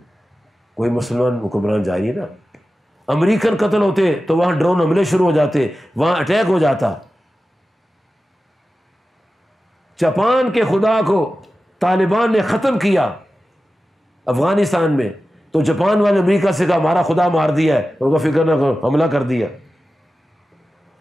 کوئی مسلمان حکمران جاری نا؟ امریکن قتل ہوتے تو وہاں ڈرون حملے شروع ہو جاتے، وہاں اٹیک ہو جاتا۔ جاپان کے خدا کو طالبان نے ختم کیا افغانستان میں۔ تو جاپان والے امریکہ سے کہا، ہمارا خدا مار دیا ہے۔ ان کو فکر نہ حملہ کر دیا۔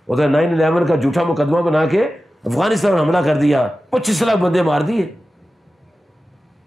ادھر نائن الیون کا جھوٹا مقدمہ بنا کے افغانستان میں حملہ کر دیا۔ پچیس لاکھ بندے مار دیے۔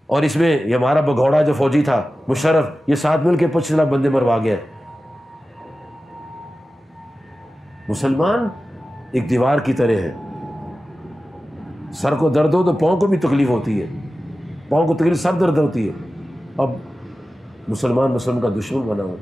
اور اس میں یہ ہمارا بگوڑا جو فوجی تھا، مشرف، یہ ساتھ مل کے پچیس لاکھ بندے مروا گیا مسلمان ایک دیوار کی طرح ہے۔ سر کو درد ہو تو پاؤں کو بھی تکلیف ہوتی ہے۔ پاؤں کو تکلیف سر درد ہوتی ہے۔ اب مسلمان مسلم کا دشمن بنا ہو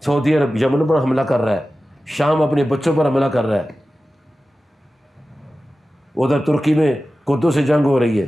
سعودی عرب یمن پر حملہ کر رہا ہے۔ شام اپنے بچوں پر حملہ کر رہا ہے۔ ادھر ترکی میں کدو سے جنگ ہو رہی ہے۔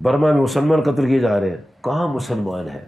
برما میں مسلمان قتل کیے جا رہے ہیں۔ کہاں مسلمان ہے؟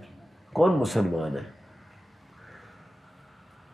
کون مسلمان ہے؟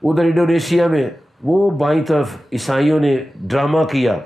ادھر انڈونیشیا میں وہ بائیں طرف عیسائیوں نے ڈرامہ کیا۔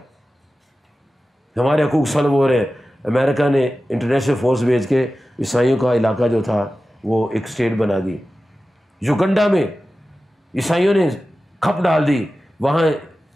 ہمارے حقوق سلب ہو رہے ہیں۔ امریکہ نے انٹرنیشنل فورس بھیج کے عیسائیوں کا علاقہ جو تھا وہ ایک اسٹیٹ بنا دی۔ یوگنڈا میں عیسائیوں نے کھپ ڈال دی۔ وہاں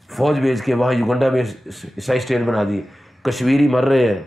فوج بھیج کے وہاں یوگنڈا میں عیسائی اسٹیٹ بنا دی۔ کشمیری مر رہے ہیں۔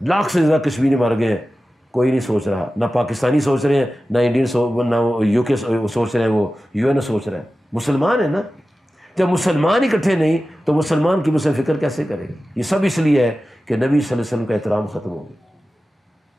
لاکھ سے زیادہ کشمیری مر گئے ہیں۔ کوئی نہیں سوچ رہا۔ نہ پاکستانی سوچ رہے ہیں، نہ انڈین سو، نہ یو کے سوچ رہے ہیں، وہ یو این سوچ رہا ہے مسلمان ہے نا؟ جب مسلمان اکٹھے نہیں، تو مسلمان کی مسلم فکر کیسے کرے گا یہ سب اس لیے ہے کہ نبی صلی اللہ علیہ وسلم کا احترام ختم ہو گیا۔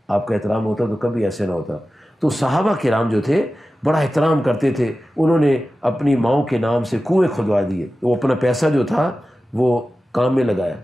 آپ کا احترام ہوتا تو کبھی ایسے نہ ہوتا۔ تو صحابہ کرام جو تھے، بڑا احترام کرتے تھے۔ انہوں نے اپنی ماؤں کے نام سے کنویں کھدوا دیے۔ وہ اپنا پیسہ جو تھا، وہ کام میں لگایا۔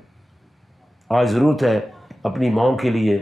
آج ضرورت ہے اپنی ماؤں کے لیے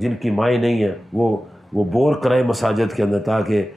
جن کی مائیں نہیں ہیں وہ وہ بور کرائیں مساجد کے اندر تاکہ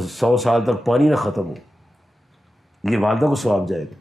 سو سال تک پانی نہ ختم ہو۔ یہ والدہ کو سواب جائے گا۔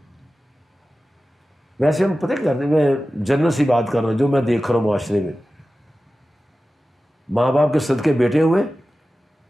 ویسے ہم، پتہ کرتے میں جنرل سی بات کر رہا ہوں، جو میں دیکھ رہا ہوں معاشرے میں۔ ماں باپ کے صدقے بیٹے ہوئے،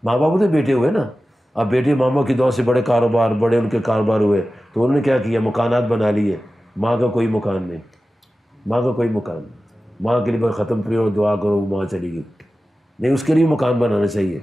ماں باپ تو بیٹے ہوئے نا۔ اب بیٹے ماما کی دور سے بڑے کاروبار، بڑے ان کے کاروبار ہوئے، تو انہوں نے کیا کیا؟ مکانات بنا لیے۔ ماں کا کوئی مکان نہیں۔ ماں کا کوئی مکان نہیں۔ ماں کے لیے بس ختم پھر دعا کرو، وہ ماں چلی گئی۔ نہیں، اس کے لیے مکان بنانا چاہیے۔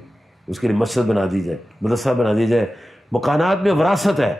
اس کے لیے مسجد بنا دی جائے، مدرسہ بنا دی جائے۔ مکانات میں وراثت ہے۔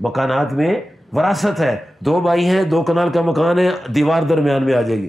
مکانات میں وراثت ہے۔ دو بھائی ہیں، دو کنال کا مکان ہے، دیوار درمیان میں آ جائے گی۔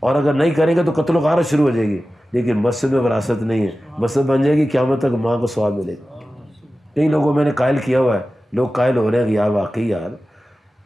اور اگر نہیں کریں گے تو قتل و غارت شروع ہو جائے گی۔ لیکن مسجد میں وراثت نہیں ہے۔ مسجد بن جائے گی، قیامت تک ماں کو سواب ملے گا۔ کئی لوگوں میں نے قائل کیا ہوا ہے۔ لوگ قائل ہو رہے ہیں کہ یار، واقعی یار،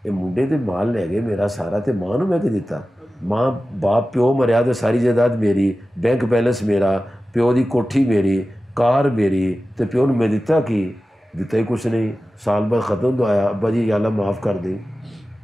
یہ منڈے تو مال لے گئے، میرا سارا تو ماں میں کہ دیتا۔ ماں باپ پیو مریا تو ساری جائیداد میری بینک بیلنس میرا پیو دی کوٹھی میری کار میری تو پیو نے میں دیتا کی دیتا ہی کچھ نہیں سال بعد ختم تو آیا ابا جی اللہ معاف کر دیں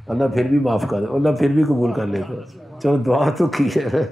اللہ پھر بھی معاف کر دے اللہ پھر بھی قبول کر لیتا چلو دعا تو کی ہے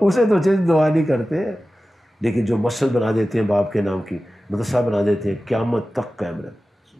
اسے تو چیز دعا نہیں کرتے لیکن جو مسجد بنا دیتے ہیں باپ کے نام کی مدرسہ بنا دیتے ہیں قیامت تک قائم رہے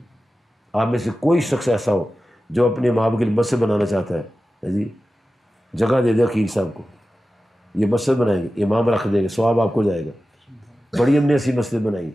آپ میں سے کوئی شخص ایسا ہو جو اپنے ماں باپ کے لیے مسجد بنانا چاہتا ہے جی جگہ دے دے عقیل صاحب کو۔ یہ مسجد بنائیں گے، امام رکھ دیں گے سواب آپ کو جائے گا۔ بڑی ہم نے ایسی مسجد بنائی۔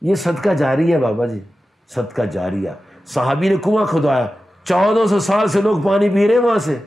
یہ صدقہ جاری ہے بابا جی صدقہ جاری ہے۔ صحابی نے کنواں کھدوایا۔ چودہ سو سال سے لوگ پانی پی رہے ہیں وہاں سے۔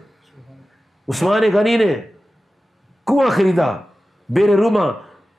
عثمان غنی نے کنواں خریدا، بیر روما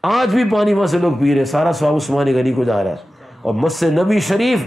آج بھی پانی وہاں سے لوگ پی رہے سارا سواب عثمان غنی کو جا رہا ہے۔ اور مسجد نبی شریف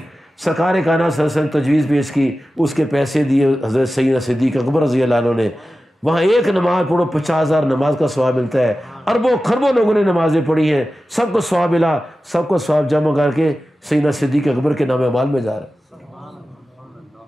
سرکار کانا وسلم تجویز پیش کی، اس کے پیسے دیے حضرت سید صدیق اکبر رضی اللہ عنہ نے۔ وہاں ایک نماز پڑھو، پچاس ہزار نماز کا سواب ملتا ہے۔ اربوں خربوں لوگوں نے نمازیں پڑھی ہیں۔ سب کو سواب ملا، سب کو سواب جمع کر کے سیدہ صدیق اکبر کے نام مال میں جا رہا ہے۔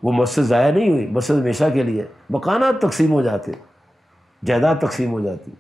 وہ مسجد ضائع نہیں ہوئی، مسجد ہمیشہ کے لیے۔ مکانات تقسیم ہو جاتے، جائیداد تقسیم ہو جاتی۔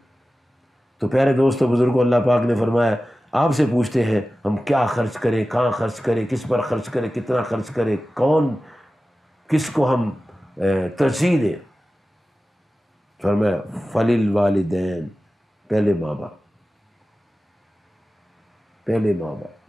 تو پیارے دوستوں بزرگوں اللہ پاک نے فرمایا آپ سے پوچھتے ہیں ہم کیا خرچ کریں، کہاں خرچ کریں، کس پر خرچ کریں، کتنا خرچ کریں، کون کس کو ہم ترجیح دیں؟ فرمایا فلیل والدین پہلے ماں باپ۔ پہلے ماں باپ۔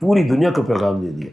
پوری دنیا کو پیغام دے دیا۔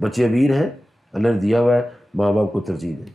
بچے امیر ہیں، اللہ نے دیا ہوا ہے، ماں باپ کو ترجیح دیں۔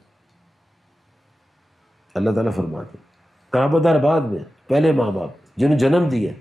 اللہ تعالیٰ فرماتے کابدار بعد میں، پہلے ماں باپ۔ جنہوں جنم دیا۔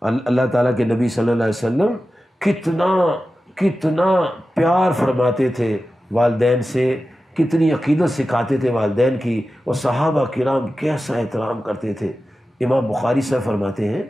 اللہ تعالیٰ کے نبی صلی اللہ علیہ وسلم کتنا کتنا پیار فرماتے تھے والدین سے، کتنی عقیدت سکھاتے تھے والدین کی۔ اور صحابہ کرام کیسا احترام کرتے تھے۔ امام بخاری صاحب فرماتے ہیں،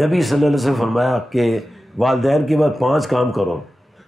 نبی صلی اللہ علیہ وسلم فرمایا کہ والدین کے بعد پانچ کام کرو۔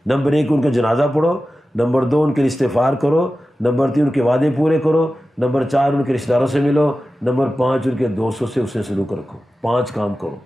نمبر ایک، ان کا جنازہ پڑھو۔ نمبر دو، ان کے استفار کرو۔ نمبر تین، ان کے وعدے پورے کرو۔ نمبر چار ان کے رشتہ داروں سے ملو، نمبر پانچ ان کے دوستوں سے اسے سلوک رکھو، پانچ کام کرو۔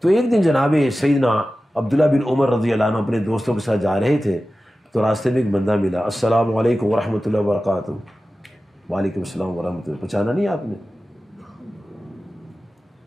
تو ایک دن جناب سیدنا عبداللہ بن عمر رضی اللہ عنہ اپنے دوستوں کے ساتھ جا رہے تھے، تو راستے میں ایک بندہ ملا، السلام علیکم ورحمۃ اللہ وبرکاتہ۔ وعلیکم السلام ورحمۃ اللہ۔ پہچانا نہیں آپ نے؟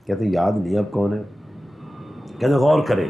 کہتے یاد نہیں اب کون ہے کہتے غور کریں۔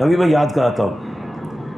ابھی میں یاد کراتا ہوں۔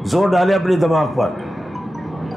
زور ڈالے اپنے دماغ پر۔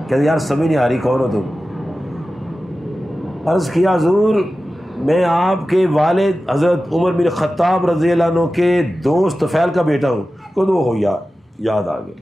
کہتے یار، سمجھ نہیں آ رہی، کون ہو تم؟ عرض کیا حضور، میں آپ کے والد حضرت عمر بن خطاب رضی اللہ عنہ کے دوست فیل کا بیٹا ہوں۔ خود وہ ہو یاد یاد آ گیا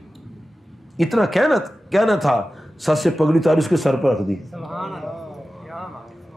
اتنا کہنا کہنا تھا، سر سے پگڑی تاری اس کے سر پر رکھ دی۔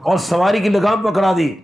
اور سواری کی لگام پکڑا دی۔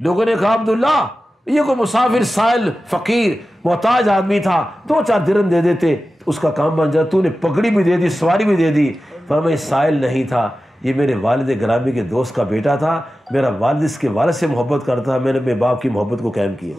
لوگوں نے کہا، عبداللہ، یہ کوئی مسافر، سائل، فقیر، محتاج آدمی تھا۔ دو چار درن دے دیتے، اس کا کام بن جاتا تو نے پگڑی بھی دے دی، سواری بھی دے دی۔ پر میں سائل نہیں تھا۔ یہ میرے والد گرامی کے دوست کا بیٹا تھا، میرا والد اس کے والد سے محبت کرتا، میں نے اپنے باپ کی محبت کو قائم کیا۔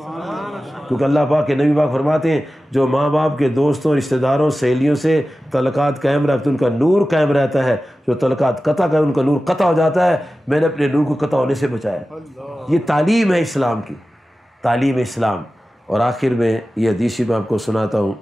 کیونکہ اللہ پاک کے نبی پاک فرماتے ہیں، جو ماں باپ کے دوستوں، رشتہ داروں، سہیلیوں سے تعلقات قائم رہتے ان کا نور قائم رہتا ہے۔ جو تعلقات قطع کر ان کا نور قطع ہو جاتا ہے۔ میں نے اپنے نور کو قطع ہونے سے بچایا۔ یہ تعلیم ہے اسلام کی۔ تعلیم اسلام۔ اور آخر میں یہ حدیثی میں آپ کو سناتا ہوں۔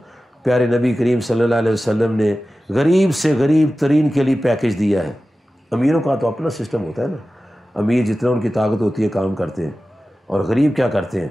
پیارے نبی کریم صلی اللہ علیہ وسلم نے غریب سے غریب ترین کے لیے پیکج دیا ہے۔ امیروں کا تو اپنا سسٹم ہوتا ہے نا۔ امیر جتنا ان کی طاقت ہوتی ہے کام کرتے ہیں اور غریب کیا کرتے ہیں۔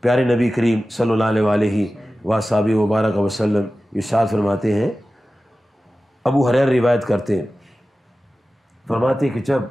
پیارے نبی کریم صلی اللہ علیہ وآلہ و صابی مبارک وسلم ارشاد فرماتے ہیں۔ ابو حریر روایت کرتے ہیں۔ فرماتے ہیں کہ جب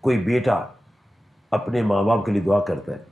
کوئی بیٹا اپنے ماں باپ کے لیے دعا کرتا ہے،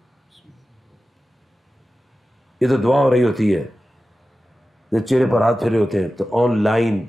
یہ تو دعا ہو رہی ہوتی ہے۔ جب چہرے پر ہاتھ پھیرے ہوتے ہیں تو آن لائن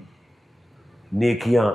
نیکیاں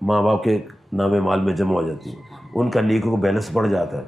ماں باپ کے نام مال میں جمع ہو جاتی ہیں۔ ان کا نیکوں کو بیلنس بڑھ جاتا ہے۔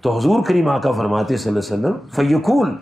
تو حضور کریم آقا فرماتے صلی اللہ علیہ وسلم فیقول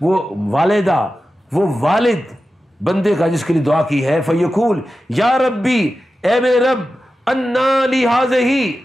وہ والدہ، وہ والد بندے کا جس کے لیے دعا کی ہے فیقول یا ربی، اے میرے رب، انا لحاظ ہی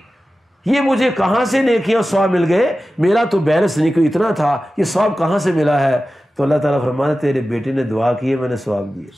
یہ مجھے کہاں سے نیکیاں سواب مل گئے؟ میرا تو بیلنس نہیں، کوئی اتنا تھا، یہ سواب کہاں سے ملا ہے؟ تو اللہ تعالیٰ فرمانا تیرے بیٹے نے دعا کی ہے، میں نے سواب دیا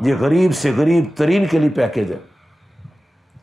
یہ غریب سے غریب ترین کے لیے پیکج ہے۔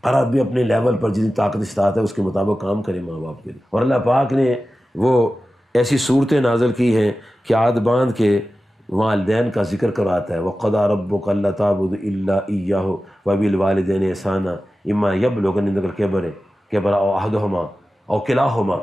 ہر آدمی اپنے لیول پر جتنی طاقت استعت ہے، اس کے مطابق کام کرے ماں باپ کے لیے۔ اور اللہ پاک نے وہ ایسی صورتیں نازل کی ہیں کہ آد باندھ کے والدین کا ذکر کراتا ہے۔ وہ قدا رب و اللہ تعبد اللہ ہو وبی الوالدین احسانہ اما یب لوگ نندر کے برے کہ برا او عہد او قلعہ ہوما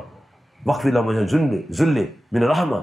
وقف اللہ ذل ذل بن رحمہ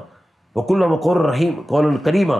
وک اللہ قر رحیم قول الکریمہ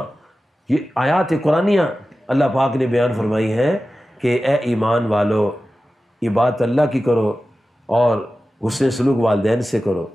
یہ آیات قرآنیہ اللہ پاک نے بیان فرمائی ہے کہ اے ایمان والو عبادت اللہ کی کرو اور حسن سلوک والدین سے کرو۔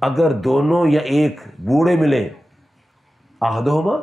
اگر دونوں یا ایک بوڑھے ملیں آہد ہوما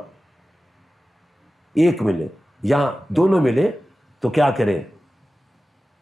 ایک ملے یا دونوں ملے تو کیا کریں؟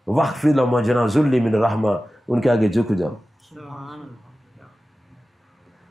وقف جنا ذلی من رحمہ ان کے آگے جھک جاؤ۔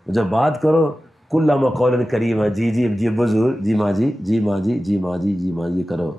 جب بات کرو کل قول کریمہ جی جی جی بزرگ جی ماں جی جی ماں جی جی ماں جی جی ماں جی کرو۔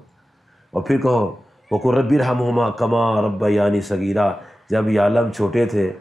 اور پھر کہو وہ ربی رحمہ کما رب یعنی صغیرہ جب یہ عالم چھوٹے تھے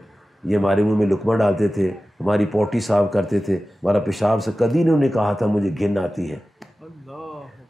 یہ ہمارے منہ میں لکمہ ڈالتے تھے ہماری پوٹی صاف کرتے تھے ہمارا پیشاب سے کبھی انہوں نے کہا تھا مجھے گن آتی ہے۔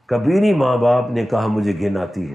کبھی نہیں ماں باپ نے کہا مجھے گن آتی ہے۔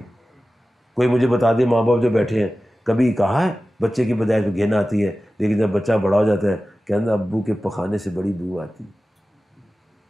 کوئی مجھے بتا دے ماں باپ جو بیٹھے ہیں کبھی کہا ہے بچے کی بدائش میں گھن آتی ہے لیکن جب بچہ بڑا ہو جاتا ہے کہنا ابو کے پخانے سے بڑی بو آتی۔ ہے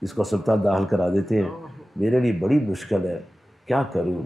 اس کو اسپتال داخل کرا دیتے ہیں۔ میرے لیے بڑی مشکل ہے۔ کیا کروں؟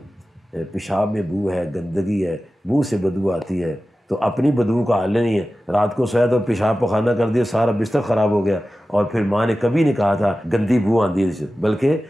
پیشاب میں بو ہے، گندگی ہے، بو سے بدبو آتی ہے۔ تو اپنی بدبو کا حل نہیں ہے۔ رات کو سویا تو پیشاب پخانہ کر دیا، سارا بستر خراب ہو گیا۔ اور پھر ماں نے کبھی نہیں کہا تھا، گندی بو آتی ہے۔ بلکہ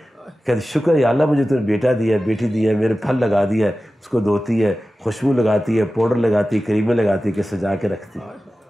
کہ شکر یا اللہ، مجھے تو بیٹا دیا ہے، بیٹی دی ہے، میرے پھل لگا دیا ہے۔ اس کو دھوتی ہے، خوشبو لگاتی ہے، پاؤڈر لگاتی ہے، کریمیں لگاتی ہے کہ سجا کے رکھتی۔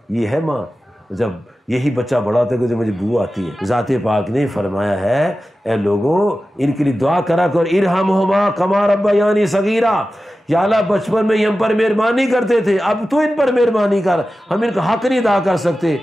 یہ ہے ماں۔ جب یہی بچہ بڑا ہوتا ہے کہ مجھے بو آتی ہے۔ ذات پاک نے فرمایا ہے، اے لوگوں ان کے لیے دعا کرا کر ارحم ہوما کمار ابا یعنی صغیرہ۔ یا اللہ، بچپن میں ہم پر مہربانی کرتے تھے، اب تو ان پر مہربانی کر۔ ہم ان کا حق نہیں ادا کر سکتے۔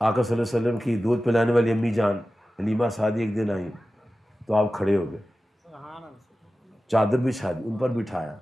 آقا صلی اللہ علیہ وسلم کی دودھ پلانے والی امی جان، حلیمہ سعدی ایک دن آئی تو آپ کھڑے ہو گئے۔ چادر بھی شادی ان پر بٹھایا۔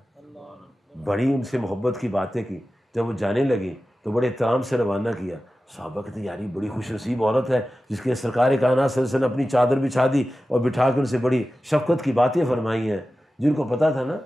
بڑی ان سے محبت کی باتیں کی۔ جب وہ جانے لگی تو بڑے احترام سے روانہ کیا۔ صحابہ کہتے یاری، بڑی خوش نصیب عورت ہے، جس کے سرکار کائنات صلی اللہ علیہ وسلم اپنی چادر بچھا دی اور بٹھا کے ان سے بڑی شفقت کی باتیں فرمائی ہیں۔ جن کو پتا تھا نا،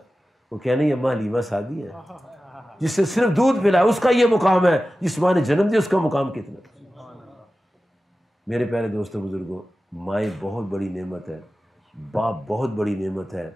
وہ کہنے یہ اماں حلیمہ سادی ہے۔ جس سے صرف دودھ پلایا اس کا یہ مقام ہے، جس ماں نے جنم دیا، اس کا مقام کتنا میرے پیارے دوستوں، بزرگوں، مائیں بہت بڑی نعمت ہے، باپ بہت بڑی نعمت ہے،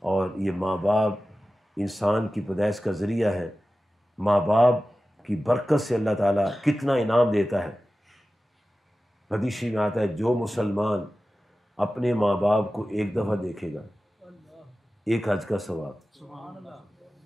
اور یہ ماں باپ انسان کی پیدائش کا ذریعہ ہے۔ ماں باپ کی برکت سے اللہ تعالیٰ کتنا انعام دیتا ہے۔ حدیثی میں آتا ہے، جو مسلمان اپنے ماں باپ کو ایک دفعہ دیکھے گا، ایک حج کا ثواب۔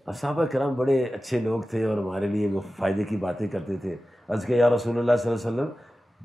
اصحابہ کرام بڑے اچھے لوگ تھے اور ہمارے لیے وہ فائدے کی باتیں کرتے تھے۔ حج کے یا رسول اللہ صلی اللہ علیہ وسلم،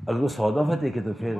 اگر وہ سو دفعہ دیکھے تو پھر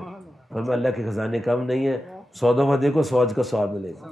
فرما اللہ کے خزانے کم نہیں ہے سو دفعہ دیکھو، سو حج کا ثواب ملے گا۔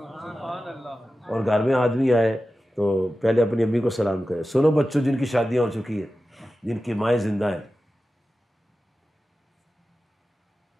اور گھر میں آدمی آئے تو پہلے اپنی امی کو سلام کرے۔ سنو بچوں، جن کی شادیاں ہو چکی ہیں، جن کی مائیں زندہ ہیں،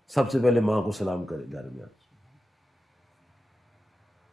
سب سے پہلے ماں کو سلام کرے گھر میں۔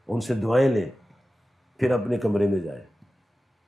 ان سے دعائیں لیں پھر اپنے کمرے میں جائے۔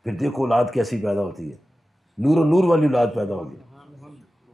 پھر دیکھو اولاد کیسی پیدا ہوتی ہے۔ نور و نور والی اولاد پیدا ہوگی۔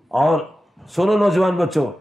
اور سنو نوجوان بچوں،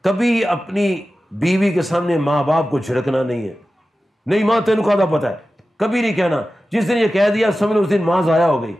کبھی اپنی بیوی کے سامنے ماں باپ کو جھڑکنا نہیں ہے۔ نہیں، ماں، تینوں کا پتا ہے۔ کبھی نہیں کہنا۔ جس دن یہ کہہ دیا سمجھ اس دن ماں ضائع ہو گئی۔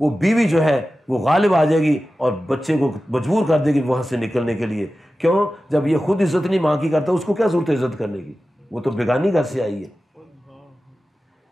وہ بیوی جو ہے، وہ غالب آ جائے گی اور بچے کو مجبور کر دے گی وہاں سے نکلنے کے لیے۔ کیوں؟ جب یہ خود عزت نہیں ماں کی کرتا، اس کو کیا ضرورت ہے عزت کرنے کی؟ وہ تو بیگانی گھر سے آئی ہے۔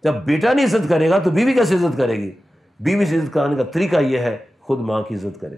جب بیٹا نہیں عزت کرے گا تو بیوی کیسے عزت کرے گی؟ بیوی سے عزت کرانے کا طریقہ یہ ہے، خود ماں کی عزت کرے۔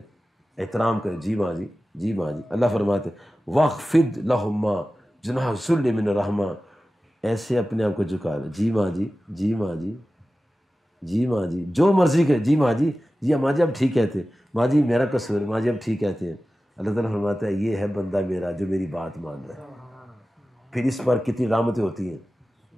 احترام کرے۔ جی ماں جی جی ماں جی۔ اللہ فرماتے وقف لہما جناح ظلم رحمٰ ایسے اپنے آپ کو جھکا دے۔ جی ماں جی جی ماں جی۔ جی ماں جی جو مرضی کہ جی ماں جی جی ماں جی اب ٹھیک کہتے ہیں۔ ماں جی میرا قصور، ماں جی اب ٹھیک کہتے ہیں۔ اللہ تعالیٰ فرماتا ہے، یہ ہے بندہ میرا جو میری بات مان رہا ہے۔ پھر اس پر کتنی رامتیں ہوتی ہیں۔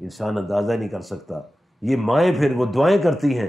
انسان اندازہ نہیں کر سکتا۔ یہ مائیں پھر وہ دعائیں کرتی ہیں۔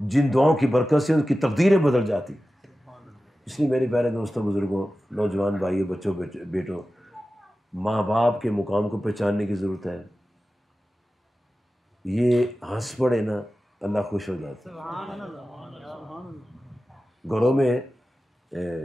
جن دعاؤں کی برکت سے ان کی تقدیریں بدل جاتی۔ اس لیے میرے پیارے دوستوں، بزرگوں، نوجوان بھائیوں، بچوں بیٹوں، ماں باپ کے مقام کو پہچاننے کی ضرورت ہے۔ یہ ہنس پڑے نا۔ اللہ خوش ہو جاتا ہے۔ گھروں میں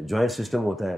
جوائنٹ سسٹم ہوتا ہے۔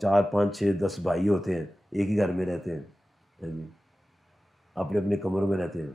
چار پانچ چھ دس بھائی ہوتے ہیں ایک ہی گھر میں رہتے ہیں۔ ہاں جی۔ اپنے اپنے کمروں میں رہتے ہیں۔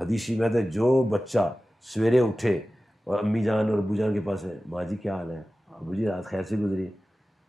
حدیثی میں ہے جو بچہ سویرے اٹھے اور امی جان اور ابو جان کے پاس ہے ماں جی کیا حال ہے؟ ابو جی رات خیر سے گزری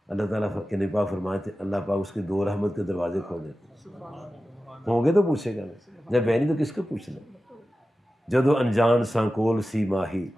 اللہ تعالیٰ کے نپا فرمائے تھے اللہ پاک اس کے دو رحمت کے دروازے کھول دیتے ہوں گے تو پوچھے گا۔ جب بہنی تو کس کو پوچھنا؟ جدو انجان سا کول سی ماہی،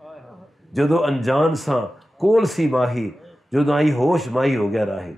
جدو انجان سا کول سی ماہی، جدو آئی ہوش ماہی ہو گیا راہی۔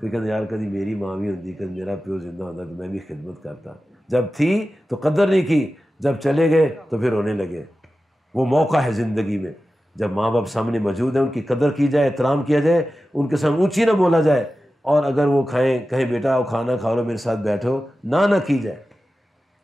پھر کہتے یار کدی میری ماں بھی ہوتی کدی میرا پیو زندہ ہوتا تو میں بھی خدمت کرتا۔ جب تھی تو قدر نہیں کی، جب چلے گئے تو پھر رونے لگے۔ وہ موقع ہے زندگی میں۔ جب ماں باپ سامنے موجود ہیں، ان کی قدر کی جائے، احترام کیا جائے، ان کے سامنے اونچی نہ بولا جائے۔ اور اگر وہ کھائیں، کہیں بیٹا وہ کھانا کھا لو، میرے ساتھ بیٹھو، نہ نہ کی جائے۔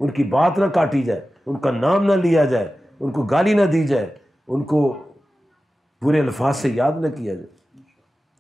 ان کی بات نہ کاٹی جائے۔ ان کا نام نہ لیا جائے، ان کو گالی نہ دی جائے، ان کو برے الفاظ سے یاد نہ کیا جائے،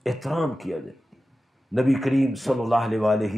احترام کیا جائے۔ نبی کریم صلی اللہ علیہ وآلہ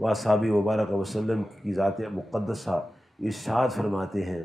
و صحابی وبارک وسلم کی ذات مقدسہ ارشاد فرماتے ہیں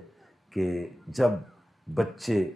کہ جب بچے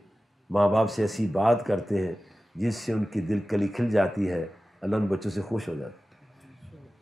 ماں باپ سے ایسی بات کرتے ہیں، جس سے ان کی دل کلی کھل جاتی ہے، اللہ ان بچوں سے خوش ہو جاتا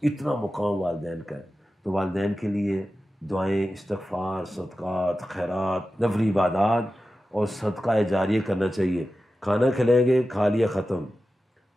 اتنا مقام والدین کا ہے۔ تو والدین کے لیے دعائیں، استغفار، صدقات، خیرات نفری عبادات اور صدقہ جاریہ کرنا چاہیے۔ کھانا کھلائیں گے، کھا لیا ختم۔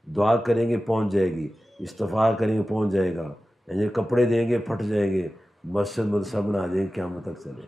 دعا کریں گے، پہنچ جائے گی۔ استفار کریں گے، پہنچ جائے گا۔ یعنی کپڑے دیں گے، پھٹ جائیں گے۔ مسجد مدرسہ بنا دیں گے قیامت تک چلے۔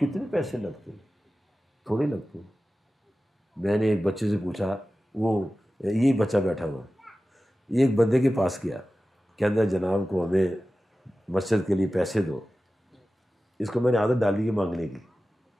کتنے پیسے لگتے ہیں؟ تھوڑے لگتے ہیں۔ میں نے ایک بچے سے پوچھا، وہ یہی بچہ بیٹھا ہوا۔ ایک بندے کے پاس کیا کہ اندر جناب کو ہمیں مسجد کے لیے پیسے دو۔ اس کو میں نے عادت ڈالی ہے مانگنے کی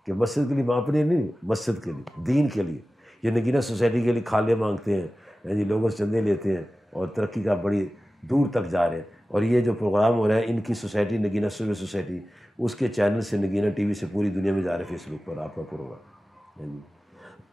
کہ مسجد کے لیے اپنے نہیں مسجد کے لیے دین کے لیے۔ یہ نگینہ سوسائٹی کے لیے کھالے مانگتے ہیں یعنی لوگوں سے چندے لیتے ہیں اور ترقی کا بڑی دور تک جا رہے ہیں۔ اور یہ جو پروگرام ہو رہا ہے ان کی سوسائٹی نگینہ سویہ سوسائٹی اس کے چینل سے نگینہ ٹی وی سے پوری دنیا میں جا رہے ہیں فیس بک پر آپ کا پروگرام۔ یعنی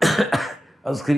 عسکری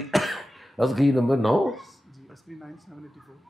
عسکری نمبر نو؟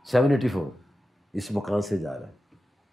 Seven eighty four. اس مکان سے جا رہا ہے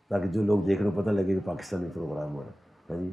تاکہ جو لوگ دیکھ رہے پتہ لگے کہ پاکستان میں پروگرام ہو رہا ہے۔ ہاں جی۔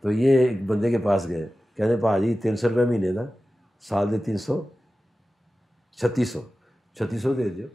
تو یہ ایک بندے کے پاس گئے۔ کہتے پا ہاں جی تین سو روپے مہینے کا سال دے تین سو، چھتیس سو۔ چھتیس سو دے دیو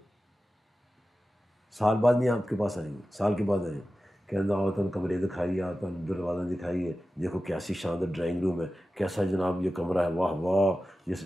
سال بعد نہیں آپ کے پاس آئیں گے۔ سال کے بعد آئیں کہنا آؤ تم کمرے دکھائیے، آؤ تم دروازہ دکھائیے۔ دیکھو کیسی شاندار ڈرائنگ روم ہے۔ کیسا جناب یہ کمرہ ہے۔ واہ واہ۔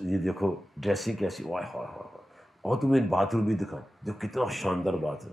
یہ دیکھو ڈریسنگ کیسی۔ واہ واہ واہ اور تمہیں باتھ روم بھی دکھائیں جو کتنا شاندار بات ہے۔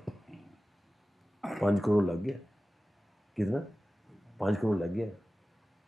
پانچ کروڑ لگ گیا۔ کتنا؟ پانچ کروڑ لگ گیا۔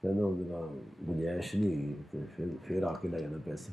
کہنا گنجائش نہیں ہوئی، پھر پھر آ کے لگانا پیسے۔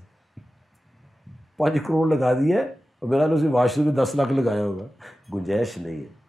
پانچ کروڑ لگا دیا اور میرا اسے واش روم میں دس لاکھ لگایا ہوگا۔ گنجائش نہیں ہے۔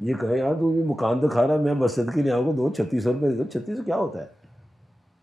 یہ کہے، یار تو مکان دکھا رہا میں مسجد کے لیے آؤں گا، دو چھتیس سو روپئے دو۔ چھتیس سو کیا ہوتا ہے؟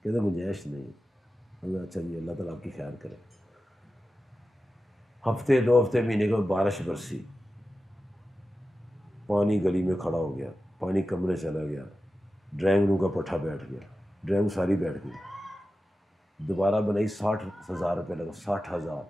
کہتے گنجائش نہیں اللہ اچھا جی اللہ تعالیٰ آپ کی خیال کرے۔ ہفتے، دو ہفتے، مہینے کو بارش برسی۔ پانی گلی میں کھڑا ہو گیا۔ پانی کمرے چلا گیا۔ ڈرائنگ روم کا پٹھا بیٹھ گیا۔ ڈرائنگ ساری بیٹھ گئی۔ دوبارہ بنائی ساٹھ ہزار روپے لگا، ساٹھ ہزار۔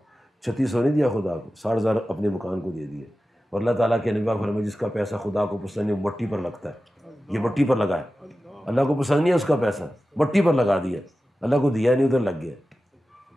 چھتیس سو نہیں دیا خدا کو، ساٹھ ہزار اپنے مکان کو دے دیے۔ اور اللہ تعالیٰ کے نبا گھر میں جس کا پیسہ خدا کو پسند نہیں مٹی پر لگتا ہے۔ یہ مٹی پر لگا ہے۔ اللہ کو پسند نہیں ہے اس کا پیسہ۔ مٹی پر لگا دیا۔ اللہ کو دیا نہیں، ادھر لگ گیا۔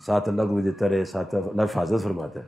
ساتھ اللہ کو بھی دیتا رہے، ساتھ اللہ حفاظت فرماتا ہے۔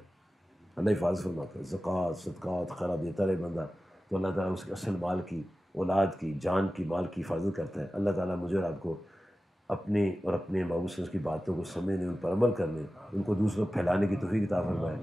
اللہ حفاظت فرماتا ہے۔ زکوٰۃ، صدقات خراب دیتا رہے بندہ۔ تو اللہ تعالیٰ اس کے اصل مال کی اولاد کی، جان کی، مال کی حفاظت کرتا ہے اللہ تعالیٰ مجھے اور آپ کو اپنے اور اپنے سے اس کی باتوں کو سمجھنے ان پر عمل کرنے، ان کو دوسروں پھیلانے کی توفیق عطا فرمائے۔